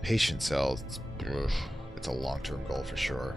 patient cells, it's, ugh, it's a long-term goal for sure.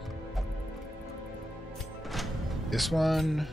This one,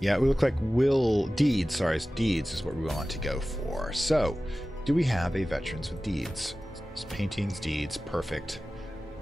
yeah, we look like will deeds. Sorry, deeds is what we want to go for. So, do we have a veterans with deeds? It's paintings, deeds, perfect.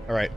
All right,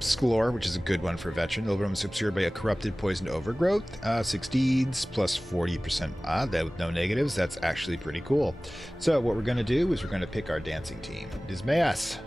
Sklor, which is a good one for a veteran. Ilbrum is obscured by a corrupted, poisoned overgrowth. Uh, six deeds plus 40%. Ah, that with no negatives. That's actually pretty cool. So what we're going to do is we're going to pick our dancing team. Dismayas.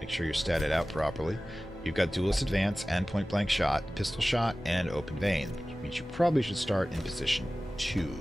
Make sure you're statted out properly. You've got duelist advance and point blank shot, pistol shot, and open vein, which means you probably should start in position two.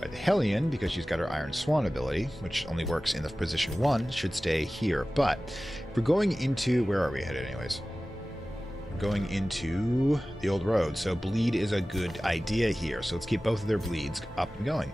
By the Hellion, because she's got her Iron Swan ability, which only works in the position one, should stay here. But we're going into where are we headed anyways? Going into the old road, so bleed is a good idea here. So let's keep both of their bleeds up and going.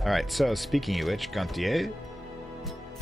All right. So speaking of which, Gantier.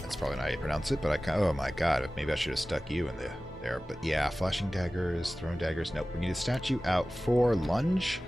That's probably not how you pronounce it, but I oh my god, maybe I should have stuck you in the there. But yeah, flashing daggers, thrown daggers. Nope, we need a statue out for lunge.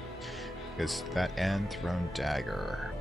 Because that and thrown dagger.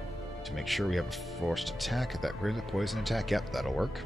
To make sure we have a forced attack. That rid of poison attack. Yep, that'll work.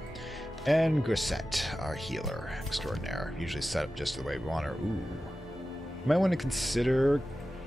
And Grisette, our healer extraordinaire. Usually set up just the way we want her. Ooh. Might want to consider...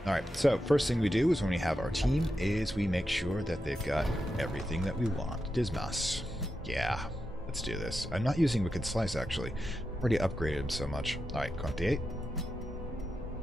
Alright, so first thing we do is when we have our team is we make sure that they've got everything that we want. Dismas. Yeah, let's do this. I'm not using Wicked Slice, actually. Already upgraded him so much. Alright, Conti 8.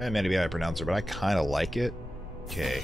And maybe I pronounce her, but I kind of like it. Okay.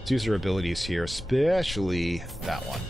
Let's use her abilities here, especially that one.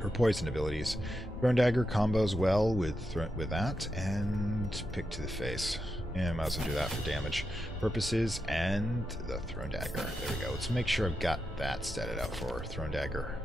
Her poison abilities. Thrown dagger combos well with with that, and pick to the face. Yeah, might as well do that for damage purposes, and the thrown dagger. There we go. Let's make sure I've got that statted out for thrown dagger.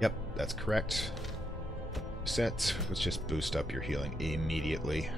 Yep, that's correct. Set. Let's just boost up your healing immediately.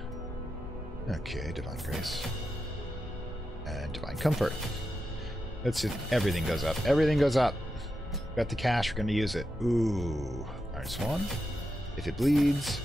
Okay, Divine Grace. And Divine Comfort. Let's just, everything goes up. Everything goes up. Got the cash, we're gonna use it. Ooh. Iron Swan. If it bleeds.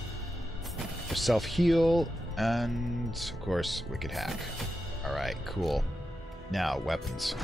Self heal. And of course, Wicked Hack. Alright, cool. Now, weapons.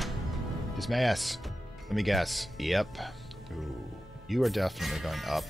Dismayas. Let me guess. Yep. Ooh. You are definitely going up.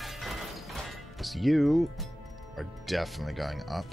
Because you are definitely going up.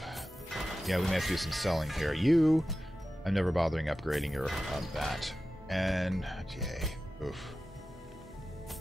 Yeah, we may have to do some selling here. You, I'm never bothering upgrading your on that. And, yay. Oof.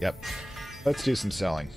Yep. Let's do some selling.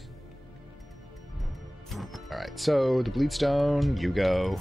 Alright, so the Bleedstone, you go.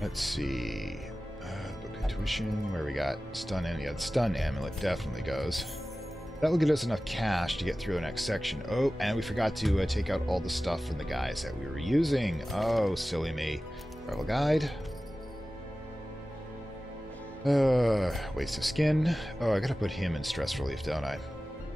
Let's see. Uh, book Intuition, where we got Stun and yeah, the Stun Amulet definitely goes. That will get us enough cash to get through the next section. Oh, and we forgot to uh, take out all the stuff from the guys that we were using. Oh, silly me. Travel Guide. Uh, waste of skin. Oh, I gotta put him in stress relief, don't I?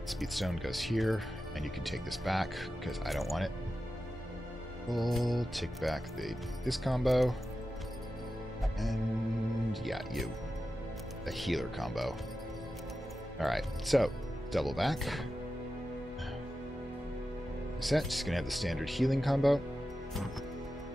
Speedstone goes here, and you can take this back, because I don't want it. We'll take back the this combo. And yeah, you. The healer combo. Alright, so double back. Set, just gonna have the standard healing combo.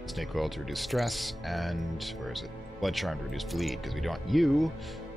Snake oil to reduce stress, and where is it? Blood charm to reduce bleed, because we don't want you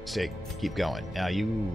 stay keep going. Now you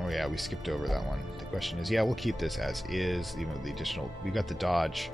Oh yeah, we skipped over that one. The question is, yeah, we'll keep this as is, even with the additional we got the dodge.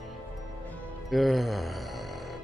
Uh,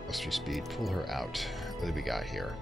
plus three speed, pull her out. What do we got here?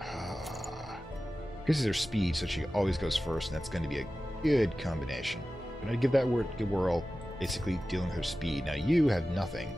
Uh, is her speed, so she always goes first, and that's going to be a good combination. Going to give that word a whirl, basically dealing with her speed. Now you have nothing.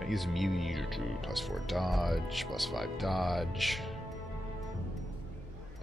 I'm use Mew plus four dodge, plus five dodge.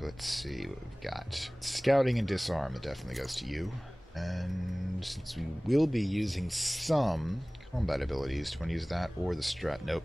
Let's see what we've got. Scouting and disarm, that definitely goes to you. And since we will be using some combat abilities, do you want to use that or the strat? Nope.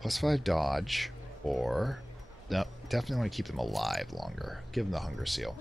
Plus 5 dodge, or... No, definitely want to keep them alive longer. Give them the Hunger Seal.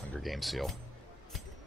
Hunger Game Seal.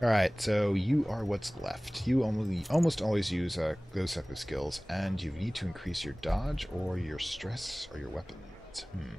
Alright, so you are what's left. You only, almost always use uh, those type of skills, and you need to increase your dodge or your stress or your weapons. Hmm.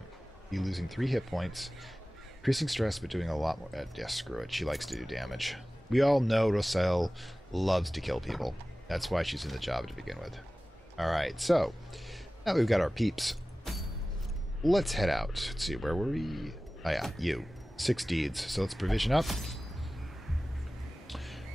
You losing 3 hit points, increasing stress but doing a lot more... Uh, yeah, screw it. She likes to do damage. We all know Roselle loves to kill people. That's why she's in the job to begin with. Alright, so... Now we've got our peeps. Let's head out. Let's see, where were we? Oh yeah, you. Six deeds. So let's provision up.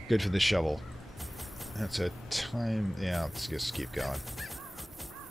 Good for the shovel. That's a time... Yeah, let's just keep going.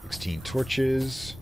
16 torches.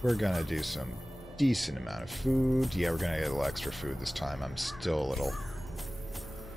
We're gonna do some decent amount of food. Yeah, we're gonna get a little extra food this time. I'm still a little...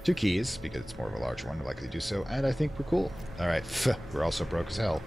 Two keys, because it's more of a large one, likely to do so, and I think we're cool. Alright, we're also broke as hell.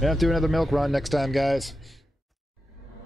We have to do another milk run next time, guys.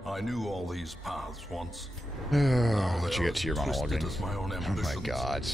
I knew all these paths once. Let you get to your monologue. My oh my god.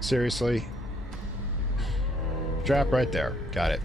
Seriously? Trap right there. Got it.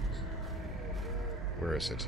Where is it?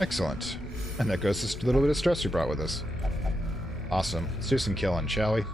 Excellent. And that goes this little bit of stress we brought with us. Awesome. Let's do some killing, shall we?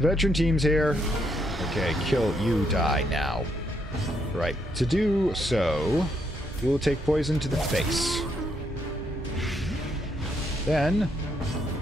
Veteran team's here. Okay, kill you, die now. Right. To do so, you will take poison to the face. Then,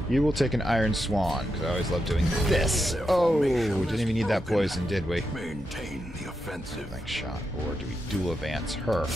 you will take an Iron Swan, because I always love doing this. Oh, didn't even need that poison, did we? Maintain the offensive. Thanks, shot. Or do we dual advance her?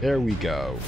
There we go.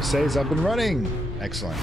Say's up and running. Excellent.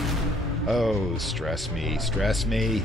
Oh, stress me, stress me.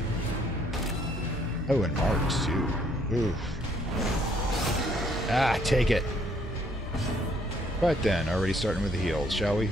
Oh, and Mark too. Oof. Ah, take it. Right then, already starting with the heals, shall we?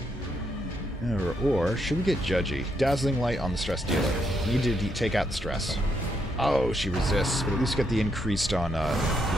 Or, or, should we get judgy? Dazzling light on the stress dealer. Need to take out the stress. Oh, she resists, but at least get the increased on, uh...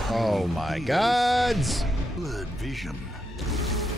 Oh my gods! Blurred vision.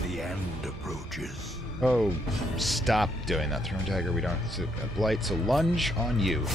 The end approaches. Oh, stop doing that. Thrown dagger, we don't... Uh, blight, so lunge on you.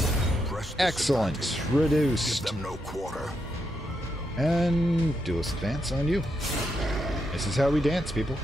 Excellent. Reduced. Give them no quarter. And duelist advance on you. This is how we dance, people.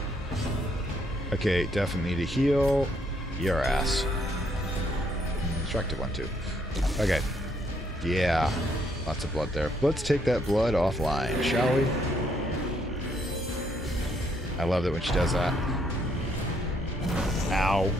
Okay, definitely need to heal your ass. Destructive one, too. Okay. Yeah. Lots of blood there. Let's take that blood offline, shall we? I love it when she does that. Ow.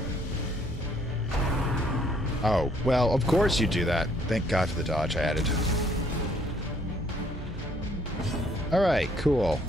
Oh, well, of course you do that. Thank God for the dodge I added. Alright, cool.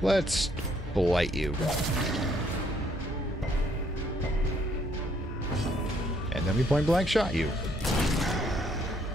Let's blight you. And then we point blank shot you.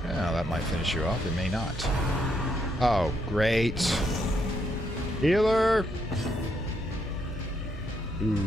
Yeah, that might finish you off. It may not. Oh, great. Healer! Ooh,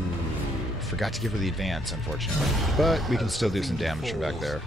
forgot to give her the advance, unfortunately. But we can still do some damage from back there.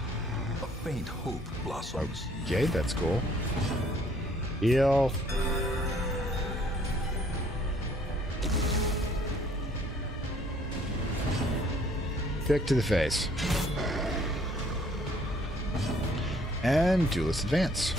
A faint hope blossoms. Okay, that's cool. Heal. Kick to the face. And duelist advance.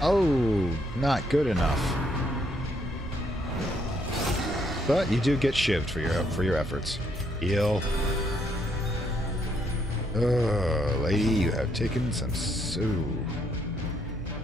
Oh, not good enough. But you do get shivved for your for your efforts. Heal. Oh, lady, you have taken some so.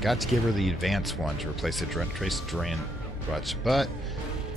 Got to give her the advanced one to replace the Dren Trace Drain Crutch, but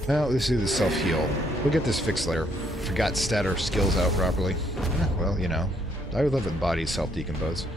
well, let's do the self heal. We'll get this fixed later. Forgot stat our skills out properly. Yeah, well, you know, I would love when bodies self decompose.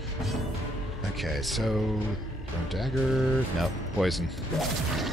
Okay, so dagger. No, poison.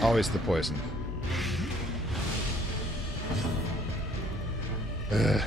Always the poison. Ugh.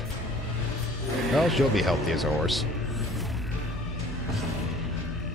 Well, she'll be healthy as a horse.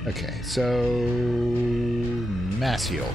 Okay, so mass heal.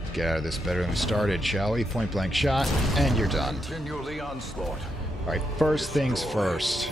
Let's get out of this better than we started, shall we? Point blank shot, and you're done. Continue the onslaught. Alright, first things first.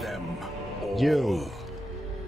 You.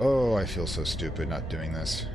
Oh, I feel so stupid not doing this.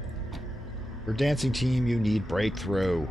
For dancing team, you need breakthrough.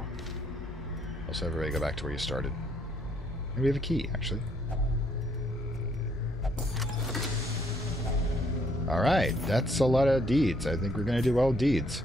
Also, everybody go back to where you started. And we have a key, actually. Alright, that's a lot of deeds. I think we're going to do all deeds.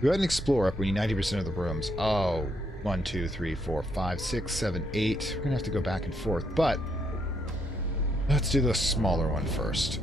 Go ahead and explore up. We need 90% of the rooms. Oh, one, two, three, four, five, six, seven, eight. We're going to have to go back and forth, but let's do the smaller one first.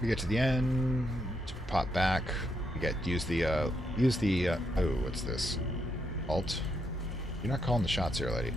We get to the end, pop back. We get use the uh, use the uh, oh, what's this? Alt. You're not calling the shots here, lady.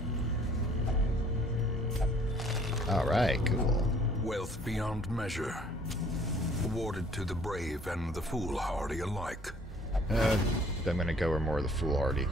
All right, cool. Wealth beyond measure. Awarded to the brave and the foolhardy alike. Uh, I'm gonna go where more of the foolhardy.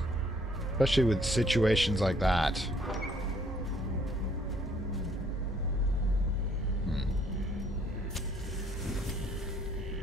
Especially with situations like that. Hmm.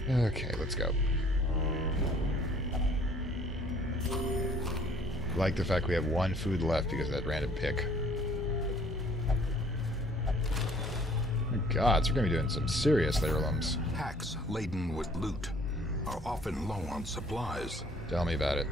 Okay, let's go. Like the fact we have one food left because of that random pick. Oh gods, we're gonna be doing some serious heirlooms. Packs laden with loot are often low on supplies. Tell me about it.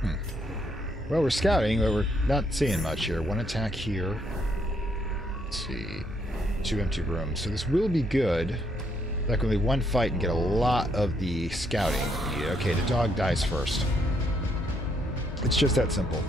Hmm. Well, we're scouting, but we're not seeing much here. One attack here. Let's see. Two empty rooms. So this will be good. Like only one fight and get a lot of the scouting. Yeah, okay, the dog dies first. It's just that simple.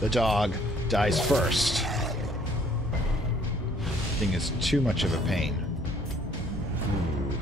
The dog dies first. Thing is too much of a pain. Ooh.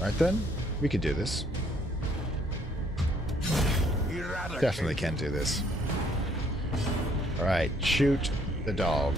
Alright then, we could do this. Definitely can do this. Alright, shoot the dog.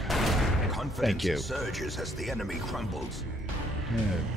Confidence Thank you. surges as the enemy crumbles.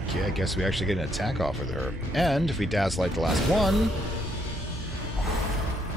Okay, I guess we actually get an attack off with her. And if we dazzle like the last one...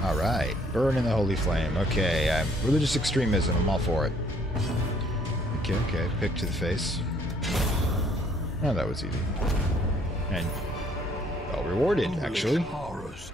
Alright, burn in the holy flame. Okay, um, religious extremism, I'm all for it. Okay, okay, pick to the face. Oh, that was easy. And well rewarded, Foolish actually. Horrors.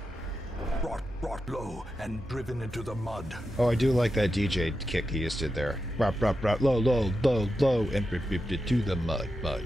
Brought, brought low and driven into the mud. Oh, I do like that DJ kick he just did there. Rop, rop, rop, low, low, low, low, and rip, rip, rip, to the mud, mud.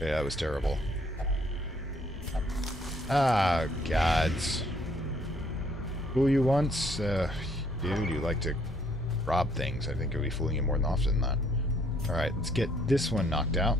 Yeah, that was terrible. Ah, gods. Fool you once? Uh, dude, you like to rob things. I think you'll be fooling you more than often than that. Alright, let's get this one knocked out.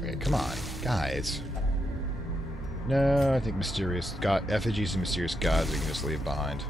Okay, come on, guys. No, I think mysterious god effigies and mysterious gods we can just leave behind.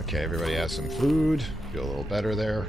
Okay, everybody has some food. Feel a little better there.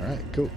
Alright, cool.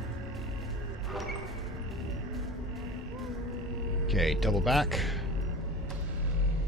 Okay, double back.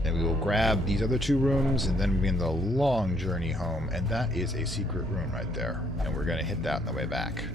Then we will grab these other two rooms, and then we'll begin the long journey home. And that is a secret room right there. And we're going to hit that on the way back.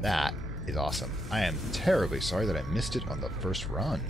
That is awesome. I am terribly sorry that I missed it on the first run.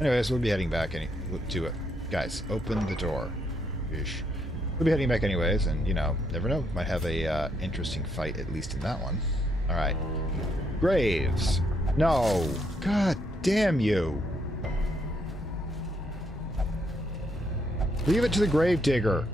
Anyways, we'll be heading back any to it. Guys, open the door. Ish. We'll be heading back anyways, and you know, never know. Might have a uh, interesting fight at least in that one. All right, Graves. No, God damn you! Leave it to the grave digger.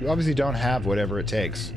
You obviously don't have whatever it takes.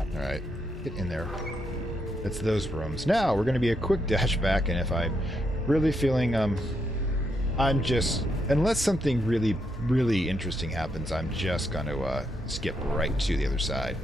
All right, get in there. That's those rooms. Now, we're going to be a quick dash back, and if I'm really feeling, um, I'm just, unless something really, really interesting happens, I'm just going to, uh, skip right to the other side.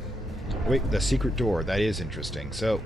Wait, the secret door, that is interesting. So,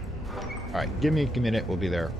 alright, give me a minute, we'll be there.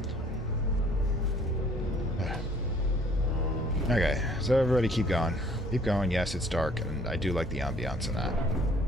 Okay, so everybody keep going. Keep going, yes, it's dark, and I do like the ambiance in that.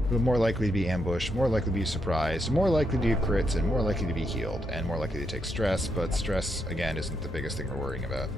But more likely to be ambushed, more likely to be surprised, more likely to do crits, and more likely to be healed, and more likely to take stress, but stress, again, isn't the biggest thing we're worrying about.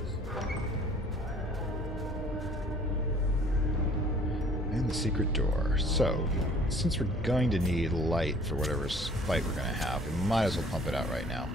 And the secret door. So, since we're going to need light for whatever fight we're going to have, we might as well pump it out right now.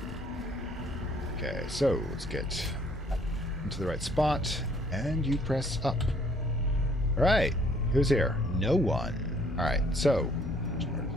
Okay, so let's get into the right spot, and you press up. Alright, who's here? No one. Alright, so,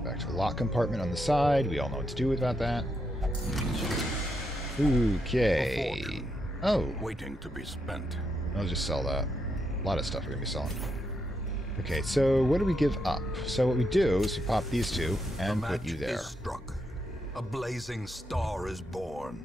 back to the lock compartment on the side. We all know what to do about that. Okay. Oh, Waiting to be spent. I'll just sell that. A lot of stuff we're to be selling. Okay, so what do we give up? So what we do is we pop these two and the put you there. is struck. A blazing star is born.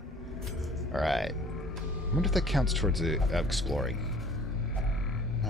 Alright. I wonder if that counts towards the exploring.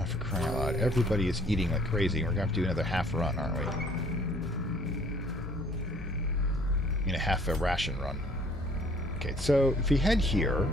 Oh, for crying out loud. Everybody is eating like crazy. We're going to have to do another half run, aren't we? I mean, a half a ration run. Okay, so if we head here,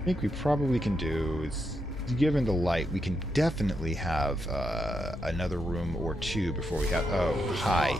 I think we probably can do is, given the light, we can definitely have uh, another room or two before we have. Oh, hi.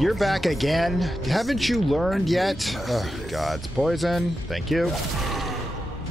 You're back again. Haven't you learned yet? Oh, God's poison. Thank you.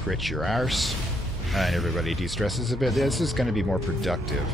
Crit your arse. And everybody de-stresses a bit. This is going to be more productive.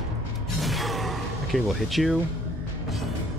Okay, we'll hit you.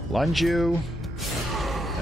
Lunge you.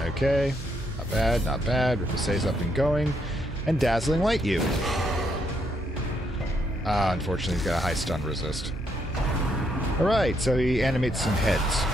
Okay. Not bad, not bad. Ricochet's up and going. And Dazzling Light you. Ah, unfortunately, he's got a high stun resist. Alright, so he animates some heads.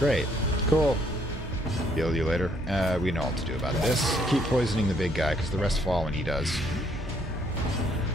Great. Cool. Heal you later. Uh, we know what to do about this. Keep poisoning the big guy, because the rest fall when he does.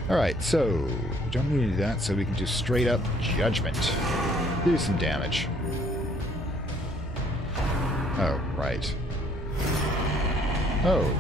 Alright, so... We don't need to do that, so we can do straight up Judgment. Do some damage. Oh, right. Oh.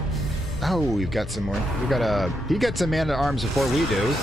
Oh, we've got some more. We've got a... He gets a man at arms before we do.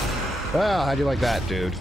Well, how'd you like that, dude?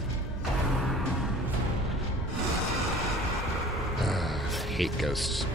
Uh, hate ghosts.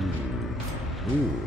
Ooh. Ooh.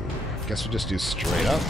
Guess we'll just do straight up.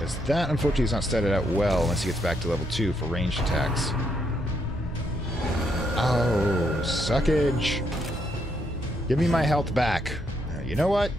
Because that, unfortunately, is not started out well unless he gets back to level 2 for ranged attacks. Oh, suckage. Give me my health back. You know what?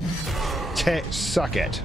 Ta suck it.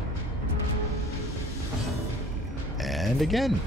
And again.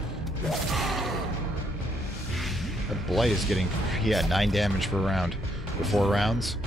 That blight is getting, yeah, 9 damage per round for 4 rounds.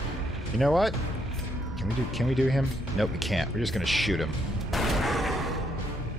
You know what? Can we do can we do him? Nope, we can't. We're just gonna shoot him.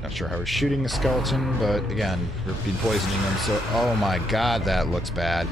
Not sure how we're shooting the skeleton, but again, we've been poisoning him, so oh my god, that looks bad.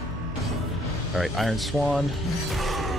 Alright, Iron Swan.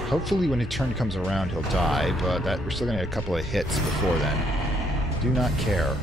Hopefully when his turn comes around he'll die, but that we're still gonna get a couple of hits before then. Do not care.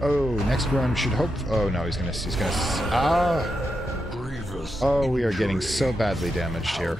Oh, next run should hope oh no, he's gonna he's gonna ah Grievous. Oh, we are getting so badly damaged here.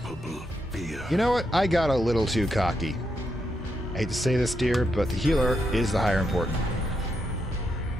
You know what? I got a little too cocky. I hate to say this, dear, but the healer is the higher important.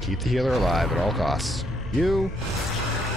Keep the healer alive at all costs. You,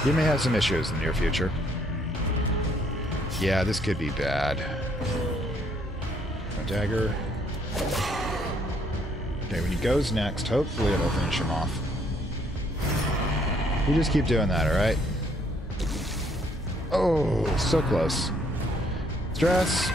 you may have some issues in the near future. Yeah, this could be bad. A dagger. Okay, when he goes next, hopefully it'll finish him off. You just keep doing that, alright? Oh, so close. Stress.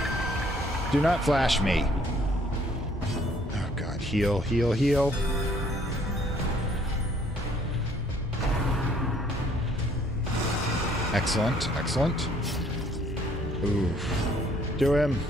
Do not flash me. God, heal, heal, heal. Excellent, excellent. Oof. Do him.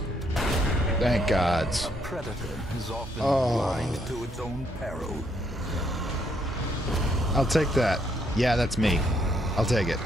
Thank gods. A predator is often Oh. blind to its own peril. I'll take that. Yeah, that's me. I'll take it.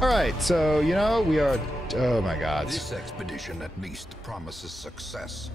Alright, so, you know, we are... Oh my gods. This expedition at least promises success.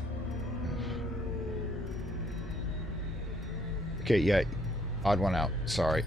Okay, yeah. Odd one out. Sorry.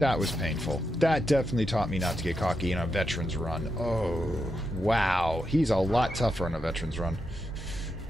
That was painful. That definitely taught me not to get cocky in a veteran's run. Oh, wow. He's a lot tougher on a veteran's run.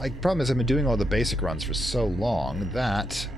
Like, problem is I've been doing all the basic runs for so long that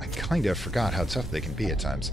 I kind of forgot how tough they can be at times.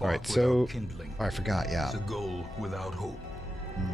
Alright, so... kindling. Oh, I forgot, yeah. It's a goal without hope. Hmm.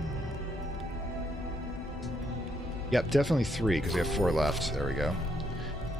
Yep, definitely three, because we have four left. There we go.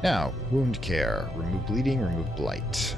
Now, wound care. Remove bleeding, remove blight.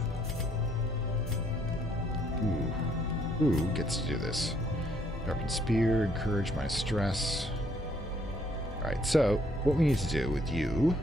Ooh. Ooh gets to do this. Sharpen spear, encourage my stress. Alright, so, what we need to do with you...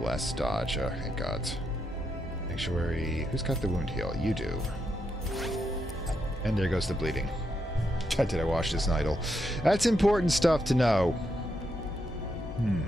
Less dodge. Oh, thank God. Sanctuary... Who's got the wound heal? You do. And there goes the bleeding. Did I wash this idol? That's important stuff to know. Hmm.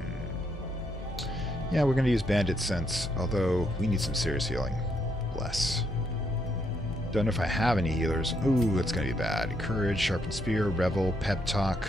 Yeah, we're going to use Bandit Sense, although we need some serious healing. Bless. Don't know if I have any healers. Ooh, it's going to be bad. Courage, Sharpened Spear, Revel, Pep Talk,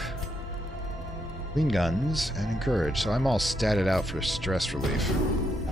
Clean Guns, and Encourage. So I'm all statted out for stress relief.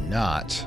Not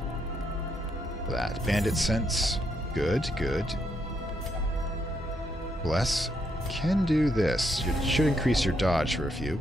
that. Bandit Sense. Good, good. Bless. Can do this. You should increase your dodge for a few.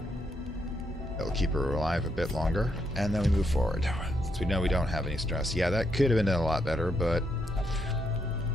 That'll keep her alive a bit longer. And then we move forward. So we know we don't have any stress. Yeah, that could have been done a lot better, but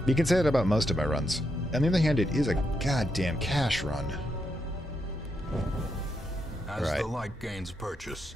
you can say that about most of my runs. On the other hand, it is a goddamn cash run. As Right. the light gains purchase,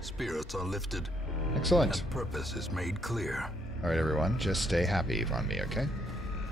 spirits are lifted, Excellent. and purpose is made clear. All right, everyone, just stay happy on me, okay?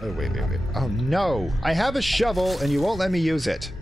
Oh, wait, wait, wait. Oh, no! I have a shovel, and you won't let me use it.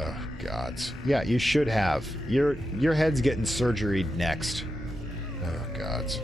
Oh, gods. Yeah, you should have. Your your head's getting surgery next. Oh, gods.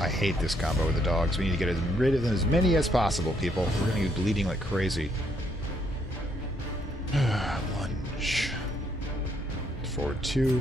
I hate this combo with the dogs. We need to get as rid of them as many as possible, people. We're going to be bleeding like crazy. Lunge. Forward two.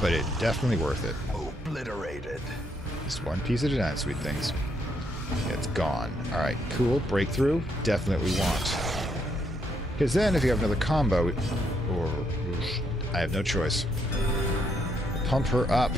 But it definitely worth it. Obliterated. Just one piece at a sweet things. It's gone. Alright, cool. Breakthrough. Definitely want. Because then if you have another combo, or I have no choice. Pump her up.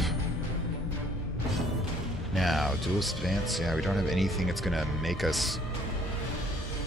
Now, dual advance. Yeah, we don't have anything that's going to make us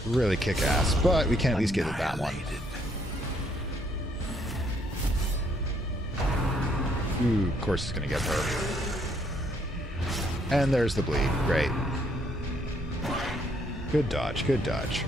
really kick ass, but we can at least get at that one. Ooh, of course it's going to get her. And there's the bleed. Great. Good dodge, good dodge.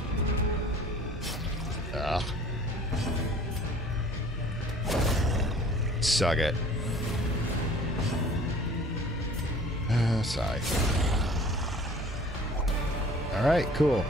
Ugh. Suck it. Uh, sigh. Alright, cool.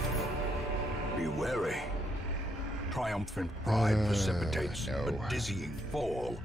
Be wary. Triumphant pride Uh, precipitates no. a dizzying fall.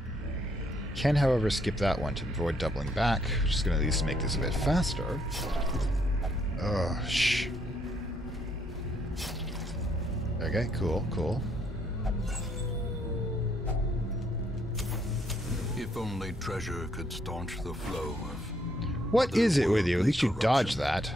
Can, however, skip that one to avoid doubling back, which is going to at least make this a bit faster. Oh, shh. Okay, cool, cool. If only treasure could staunch the flow of What is it with you? At least you dodged that.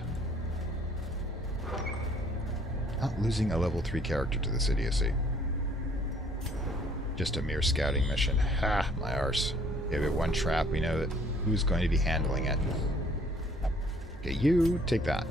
Not losing a level 3 character to this idiocy. Just a mere scouting mission. Ha, my arse. Give it one trap, we know that who's going to be handling it. Okay, you take that.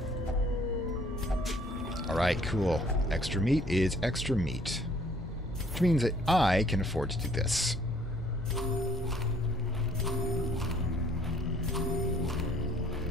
Alright, cool. Extra meat is extra meat. Which means that I can afford to do this.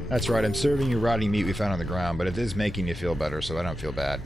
That's right, I'm serving you rotting meat we found on the ground, but it is making you feel better, so I don't feel bad.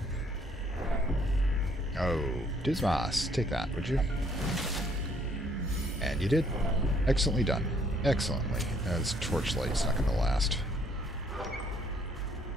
Oh, Dismas, take that, would you? And you did. Excellently done. Excellently. Uh, this torchlight's not going to last.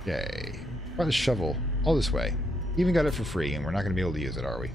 Yay. Why the shovel? All this way. Even got it for free, and we're not going to be able to use it, are we?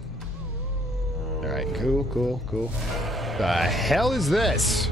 Alright, cool, cool, cool. The hell is this?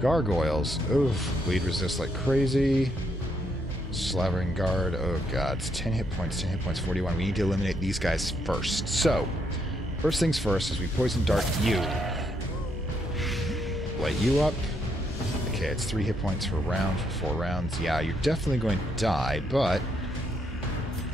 Gargoyles. Oof. Bleed resist like crazy. Slavering guard. Oh god. It's 10 hit points, 10 hit points, 41. We need to eliminate these guys first. So, first things first is we poison dart you. Light you up. Okay, it's 3 hit points per round for 4 rounds. Yeah, you're definitely going to die, but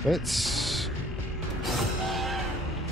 let's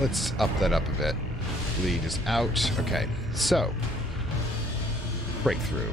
let's up that up a bit. Bleed is out. Okay, so breakthrough.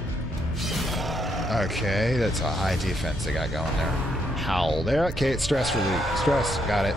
Okay, that's a high defense they got going there. Howl there. Okay, it's stress relief. Stress. Got it.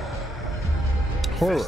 Horror.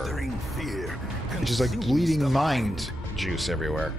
Which is like bleeding mind juice everywhere.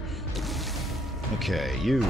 Okay, you.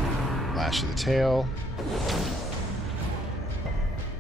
Lash of the tail.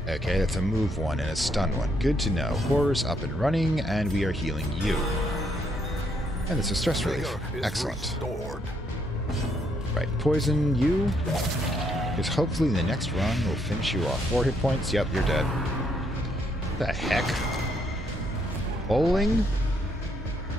Okay, that's a move one and a stun one. Good to know. Horror's up and running, and we are healing you. And it's a stress relief. Excellent. restored. Right, poison you. Because hopefully the next run will finish you off. Four hit points. Yep, you're dead. The heck? Bowling?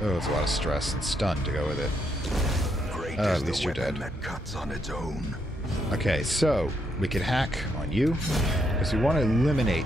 Oh, it's a lot of stress and stun to go with it. Uh, at least you're dead. that cuts on its own. Okay, so we could hack on you because we want to eliminate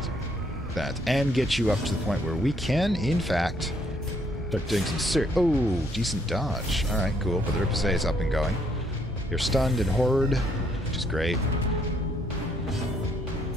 that and get you up to the point where we can, in fact, start doing some serious. Oh, decent dodge. All right, cool. But the Riposte is up and going. You're stunned and horrored, which is great.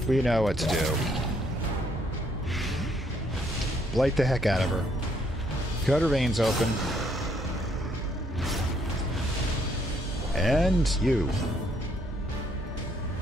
We know what to do. Blight the heck out of her. Cut her veins open. And you.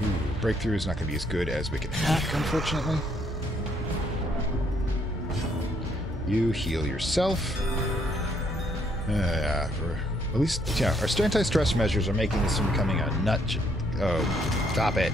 Ooh, breakthrough is not going to be as good as we can hack, unfortunately. You heal yourself. Uh, yeah, for at least, yeah, our anti-stress measures are making this from becoming a nut. Oh, stop it.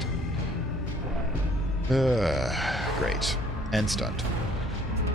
Uh, great. And stunned.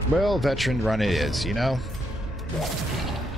Well, veteran run it is, you know?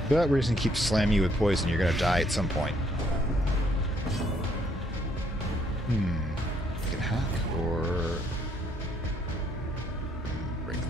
But we're just gonna keep slamming you with poison. You're gonna die at some point.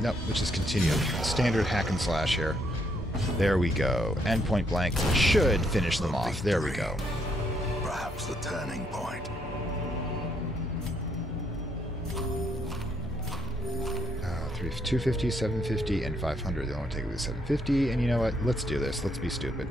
Bring, which is continue. Standard hack and slash here. There we go. And point blank should finish them off. There we go. Perhaps the turning point. Uh, three, 250, 750, and 500. They only take away 750. And you know what? Let's do this. Let's be stupid.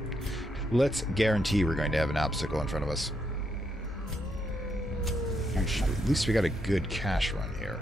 Let's guarantee we're going to have an obstacle in front of us. Should- At least we got a good cash run here.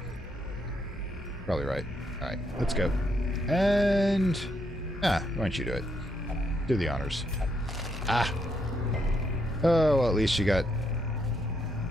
Probably right. Alright, let's go. And... Ah, why don't you do it? Do the honors. Ah! Oh, well, at least you got...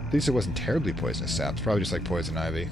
At least it wasn't terribly poisonous sap. It's probably just like poison ivy.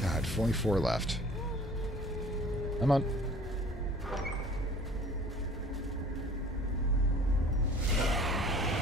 God, only four left. Come on.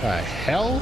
The hell?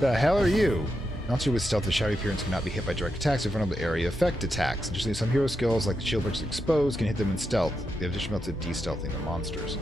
The hell are you? Monster with stealth and shadowy appearance cannot be hit by direct attacks or vulnerable area effect attacks. Additionally, some hero skills like the shield burst exposed can hit them in stealth. They have additional to de-stealthing the monsters.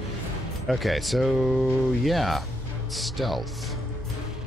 Okay, so yeah. Stealth.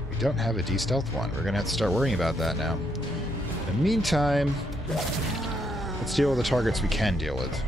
We don't have a de-stealth one. We're gonna have to start worrying about that now. In the meantime, let's deal with the targets we can deal with.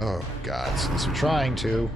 Oh god, so at least we're trying to.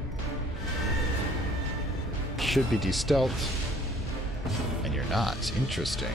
Should be de-stealth. And you're not. Interesting.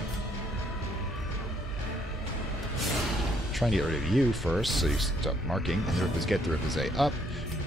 Trying to get rid of you first, so you stop marking. And the rip is get the rip is A up.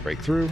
Break through.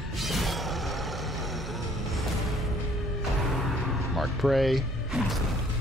Mark prey.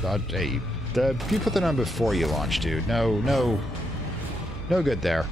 Dodge hey, the, you put that on before you launch, dude. No, no. No good there.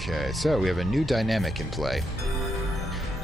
Okay, so we have a new dynamic in play.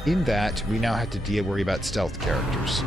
In that, we now have to deal worry about stealth characters.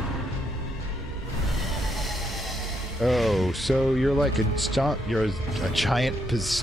Oh, so you're like a sta- you're a, a giant.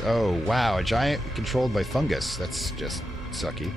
Oh, wow, a giant controlled by fungus. That's just sucky.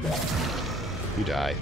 You die,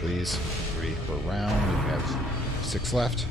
please. Three per round. We have six left.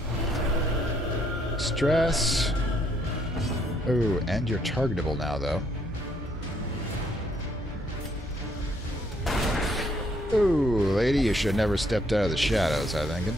Stress. Oh, and you're targetable now, though. Ooh, lady, you should never stepped out of the shadows, I'm thinking.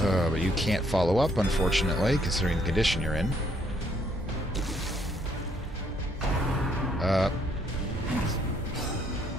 Uh, but you can't follow up, unfortunately, considering the condition you're in. Uh.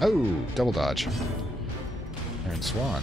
Oh, double dodge. Iron Swan.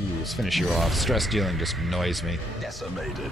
Ooh, let's finish you off. Stress dealing just annoys me. Decimated.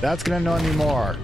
That's gonna annoy me more.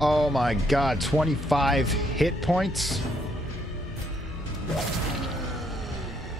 Oh my god, 25 hit points?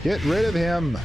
Get rid of him.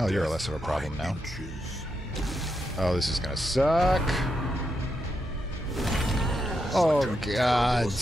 Well, you're less of a problem now. Oh, this is gonna suck. Oh god.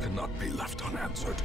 Cannot be left unanswered.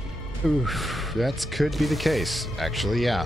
Oof, that could be the case. Actually, yeah.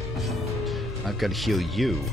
I've got to heal you.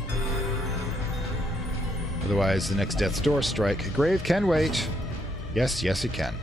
Otherwise, the next Death's Door strike. Grave can wait. Yes, yes, it can.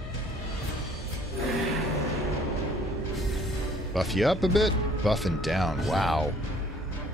Buff you up a bit. Buff and down. Wow.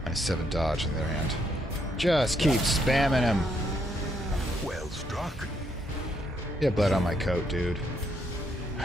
Minus 7 dodge in their hand. Just keep spamming him. Well struck. Yeah, blood on my coat, dude.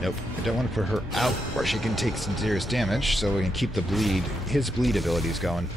Nope. I don't want to put her out where she can take some serious damage, so we can keep the bleed, his bleed abilities going.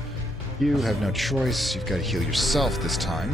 You have no choice. You've got to heal yourself this time.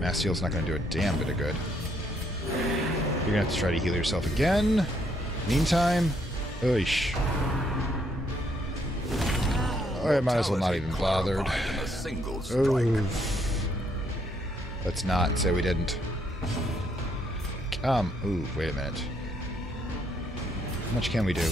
Mass heal's not going to do a damn bit of good. You're going to have to try to heal yourself again. Meantime, oish. I might as well not even bothered. Oof. Let's not say we didn't. Come. ooh, wait a minute. How much can we do?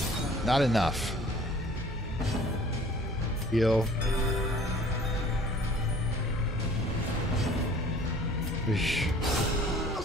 Not enough. Heal.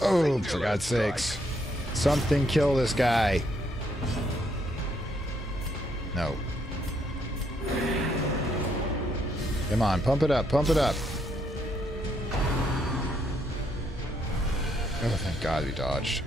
Oh, for God's sakes. Something kill this guy. No. Come on, pump it up, pump it up. Oh, thank God we dodged.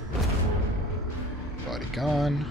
Body gone.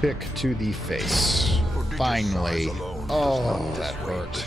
Pick to the face. Finally. Oh, that hurt.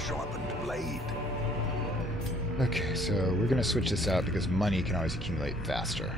Okay, so we're going to switch this out because money can always accumulate faster.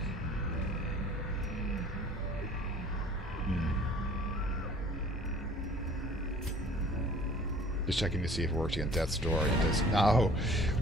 Just checking to see if it works against Death's Door. It does. No. Oh,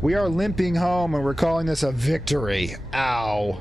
we are limping home and we're calling this a victory. Ow.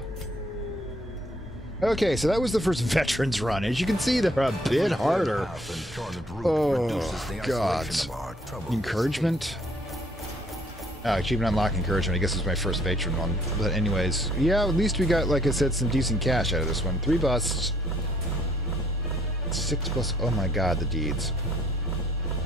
Okay, so that was the first veterans run. As you can see, they're a bit harder. Oh, God. Encouragement? Ah, oh, achievement unlock encouragement. I guess it's my first veteran one. But anyways, yeah, at least we got, like I said, some decent cash out of this one. Three busts. Six plus... Oh my god, the deeds.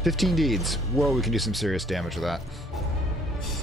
15 deeds. Whoa, we can do some serious damage with that.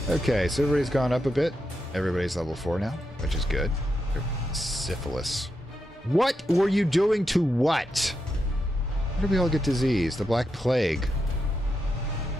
Okay, so everybody's gone up a bit. Everybody's level 4 now, which is good. Syphilis. What were you doing to what? How did we all get disease? The Black Plague.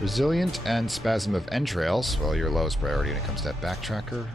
Resilient and Spasm of Entrails. Well, your lowest priority when it comes to that backtracker.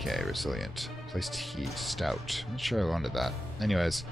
Okay, Resilient. Placed Heat. Stout. I'm not sure I wanted that. Anyways.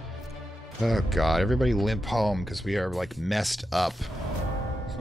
Oh god, everybody limp home because we are like messed up.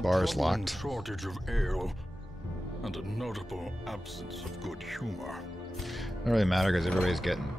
Bars locked. Shortage of ale and a notable absence of good humor. Don't really matter because everybody's getting.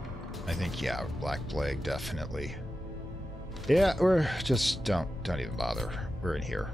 I think yeah, Black Plague definitely. Yeah, we're just don't don't even bother. We're in here.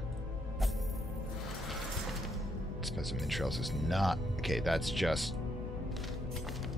Specimen trails is not okay. That's just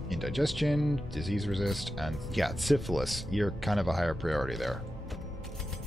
indigestion, disease resist, and yeah, syphilis. You're kind of a higher priority there.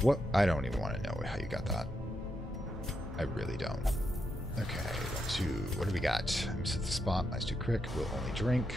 What? I don't even want to know how you got that. I really don't. Okay, two. What do we got? Set the spot. Nice to crick. We'll only drink.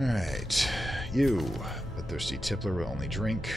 Alright. You. The thirsty tippler will only drink.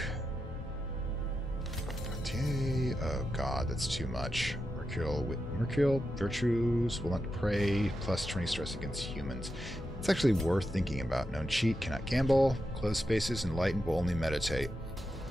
Okay. Oh god, that's too much. Mercurial, Mercurial virtues will not pray, plus 20 stress against humans. It's actually worth thinking about. Known cheat, cannot gamble, close spaces, enlightened will only meditate.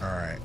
Alright.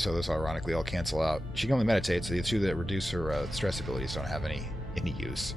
So those ironically all cancel out. She can only meditate, so the two that reduce her uh, stress abilities don't have any any use.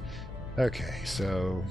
Okay, so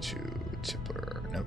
to Tippler. Nope.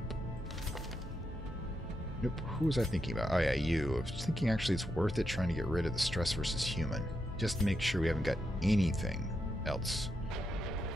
Nope. Who was I thinking about? Oh yeah, you. I was thinking actually it's worth it trying to get rid of the stress versus human. Just to make sure we haven't got anything else.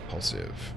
Compulsive.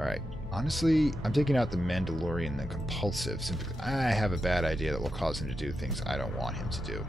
Alright. Honestly, I'm taking out the Mandalorian the compulsive simply I have a bad idea that will cause him to do things I don't want him to do.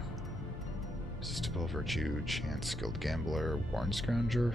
Resistible Virtue, Chance, Skilled Gambler, Warren Scrounger.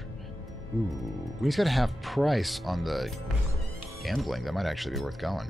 Ooh, he's got a half price on the gambling. That might actually be worth going.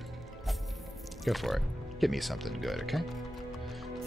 Go for it. Get me something good, okay?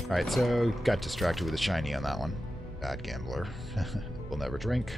Alright, so got distracted with a shiny on that one. Bad gambler. will never drink.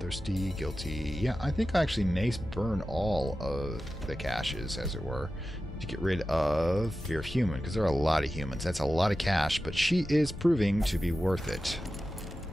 Thirsty, guilty. Yeah, I think I actually may burn all of the caches, as it were, to get rid of Fear Human, because there are a lot of humans. That's a lot of cash, but she is proving to be worth it.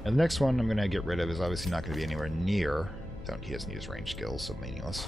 And the next one I'm going to get rid of is obviously not going to be anywhere near. Don't, he doesn't use range skills, so meaningless.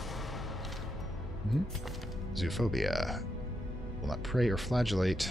Mm -hmm. Zoophobia. Will not pray or flagellate.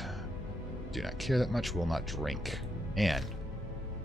Do not care that much. Will not drink. And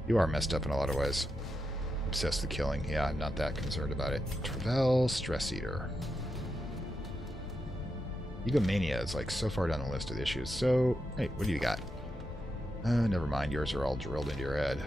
you are messed up in a lot of ways. Obsessed with killing. Yeah, I'm not that concerned about it. Travel, Stress Eater. Egomania is like so far down the list of issues. So, hey, what do you got? Uh, never mind. Yours are all drilled into your head.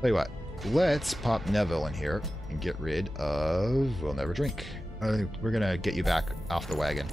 Tell you what. Let's pop Neville in here and get rid of... We'll never drink. Uh, we're to get you back off the wagon.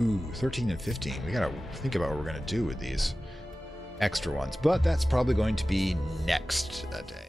Ooh, 13 and 15. We got to think about what we're to do with these extra ones. But that's probably going to be next day.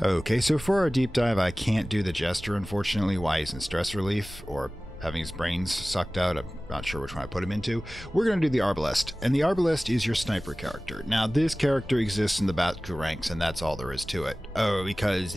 Okay, so for our deep dive, I can't do the Jester, unfortunately, why he's in stress relief, or having his brains sucked out. I'm not sure which one I put him into. We're going to do the Arbalest, and the Arbalest is your sniper character. Now, this character exists in the Battle ranks, and that's all there is to it. Oh, because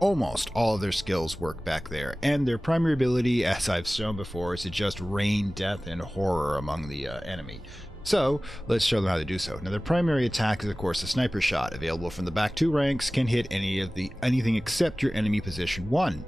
almost all of their skills work back there, and their primary ability, as I've shown before, is to just rain death and horror among the uh, enemy. So, let's show them how to do so. Now, their primary attack is, of course, a sniper shot, available from the back two ranks, can hit any of the anything except your enemy position one.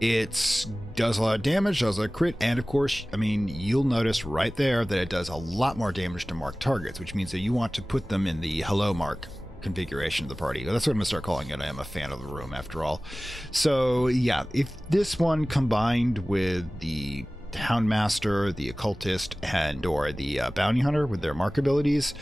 It does a lot of damage, does a crit, and of course, I mean, you'll notice right there that it does a lot more damage to marked targets, which means that you want to put them in the hello mark configuration of the party. That's what I'm going to start calling it. I am a fan of the room after all. So, yeah, if this one combined with the Houndmaster, the Occultist, and or the uh, Bounty Hunter with their mark abilities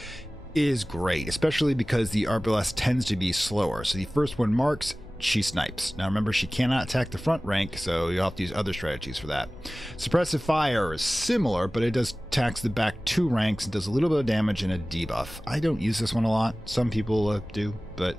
is great, especially because the Arbalest tends to be slower. So the first one marks she snipes. Now remember, she cannot attack the front rank, so you'll have to use other strategies for that. Suppressive Fire is similar, but it does tax the back two ranks and does a little bit of damage and a debuff. I don't use this one a lot. Some people uh, do, but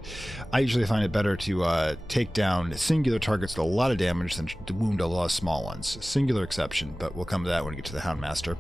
I usually find it better to uh, take down singular targets with a lot of damage than to wound a lot of small ones. Singular exception, but we'll come to that when we get to the Houndmaster.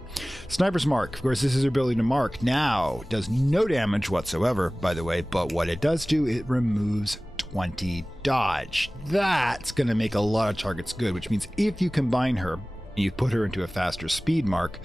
Sniper's Mark, of course, this is her ability to mark. Now, does no damage whatsoever, by the way, but what it does do, it removes 20 dodge. That's going to make a lot of targets good, which means if you combine her you put her into a faster speed mark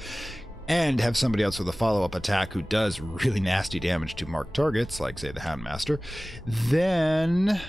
and have somebody else with a follow up attack who does really nasty damage to marked targets, like, say, the Houndmaster, then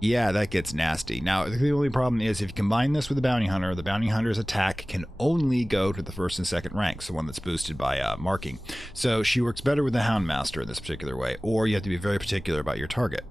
yeah, that gets nasty. Now, the only problem is if you combine this with the Bounty Hunter, the Bounty Hunter's attack can only go to the first and second ranks, the one that's boosted by uh, marking. So she works better with the Houndmaster in this particular way, or you have to be very particular about your target.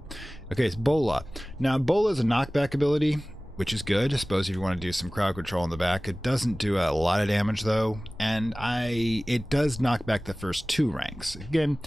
Okay, it's Bola. Now, Bola is a knockback ability which is good. I suppose if you want to do some crowd control in the back, it doesn't do a lot of damage though, and I it does knock back the first two ranks. Again,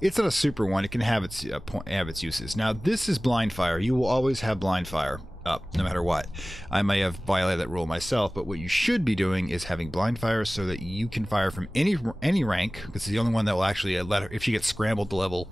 it's not a super one; it can have its uh, point, have its uses. Now this is blind fire. You will always have blind fire up no matter what. I may have violated that rule myself, but what you should be doing is having blind fire so that you can fire from any any rank. Because it's the only one that will actually let her. If she gets scrambled to level,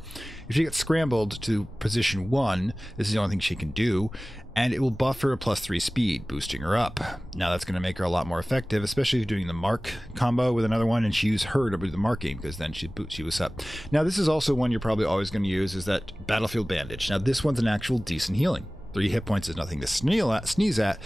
if she gets scrambled to position one, this is the only thing she can do, and it will buff her a plus three speed, boosting her up. Now that's going to make her a lot more effective, especially if you're doing the mark combo with another one, and she use her to do the marking because then she she was up. Now this is also one you're probably always going to use is that battlefield bandage. Now this one's an actual decent healing. Three hit points is nothing to sneeze at.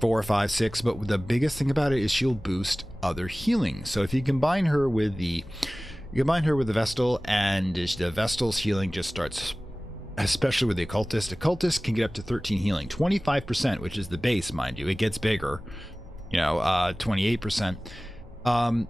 Four, five, six, but the biggest thing about it is she'll boost other healing. So if you combine her with the you combine her with the Vestal, and the Vestal's healing just starts especially with the occultist. Occultist can get up to 13 healing, 25%, which is the base, mind you. It gets bigger, you know, uh, 28%. Um,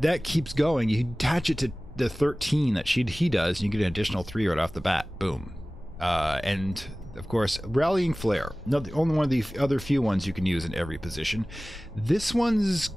that keeps going. You attach it to the 13 that she he does, and you get an additional three right off the bat. Boom. Uh, and of course, rallying flare. Not the only one of the other few ones you can use in every position. This one's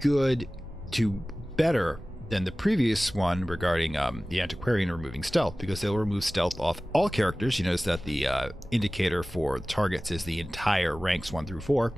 good to better than the previous one regarding um, the antiquarian removing stealth because they'll remove stealth off all characters. You notice that the uh, indicator for targets is the entire ranks one through four.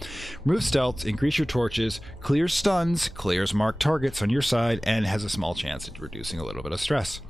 Remove stealth, increase your torches, clears stuns, clears marked targets on your side, and has a small chance at reducing a little bit of stress.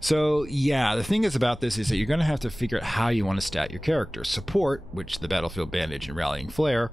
So yeah, the thing is about this is that you're going to have to figure out how you want to stat your character. Support, which the battlefield bandage and rallying flare,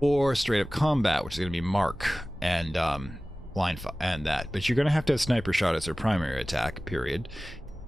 or straight up combat, which is going to be mark and um, blind and that. But you're going to have to have sniper shot as their primary attack, period.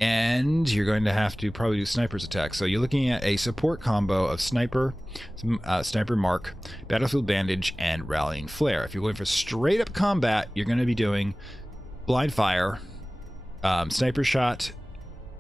And you're going to have to probably do sniper's attack. So you're looking at a support combo of sniper, uh, sniper mark, battlefield bandage, and rallying flare. If you're going for straight up combat, you're going to be doing blind fire, um, sniper shot,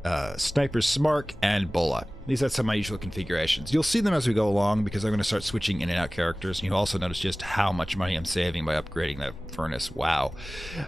uh, sniper's mark, and bola. These are some of my usual configurations. You'll see them as we go along because I'm going to start switching in and out characters. And you also notice just how much money I'm saving by upgrading that furnace. Wow.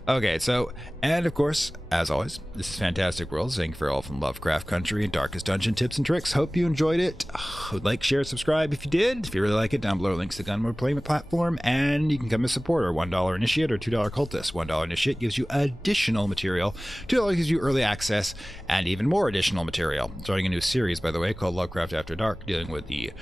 Okay, so, and of course, as always, this is Fantastic. Thank you for all from Lovecraft Country and Darkest Dungeon tips and tricks. Hope you enjoyed it. Like, share, subscribe if you did. If you really like it, down below links to the Gumroad Playment platform. And you can come as supporter $1 Initiate or $2 Cultist. $1 Initiate gives you additional material, $2 gives you early access, and even more additional material. Starting a new series, by the way called Lovecraft After Dark, dealing with the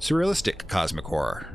surrealistic cosmic horror.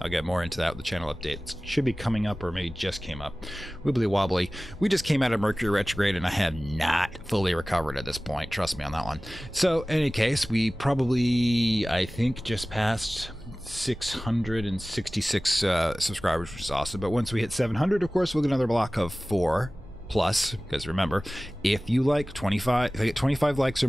I'll get more into that with the channel updates. Should be coming up or maybe just came up. Wibbly wobbly. We just came out of Mercury retrograde and I have not fully recovered at this point. Trust me on that one. So, in any case, we probably, I think, just passed 666 uh, subscribers, which is awesome. But once we hit 700, of course, we'll get another block of four plus because remember if you like 25 if i get 25 likes or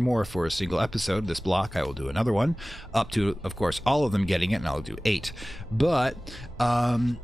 more for a single episode this block i will do another one up to of course all of them getting it and i'll do eight. But um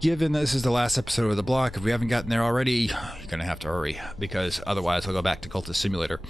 given this is the last episode of the block if we haven't gotten there already you're gonna have to hurry because otherwise i'll go back to cultist simulator.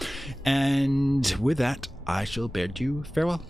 And with that i shall bid you farewell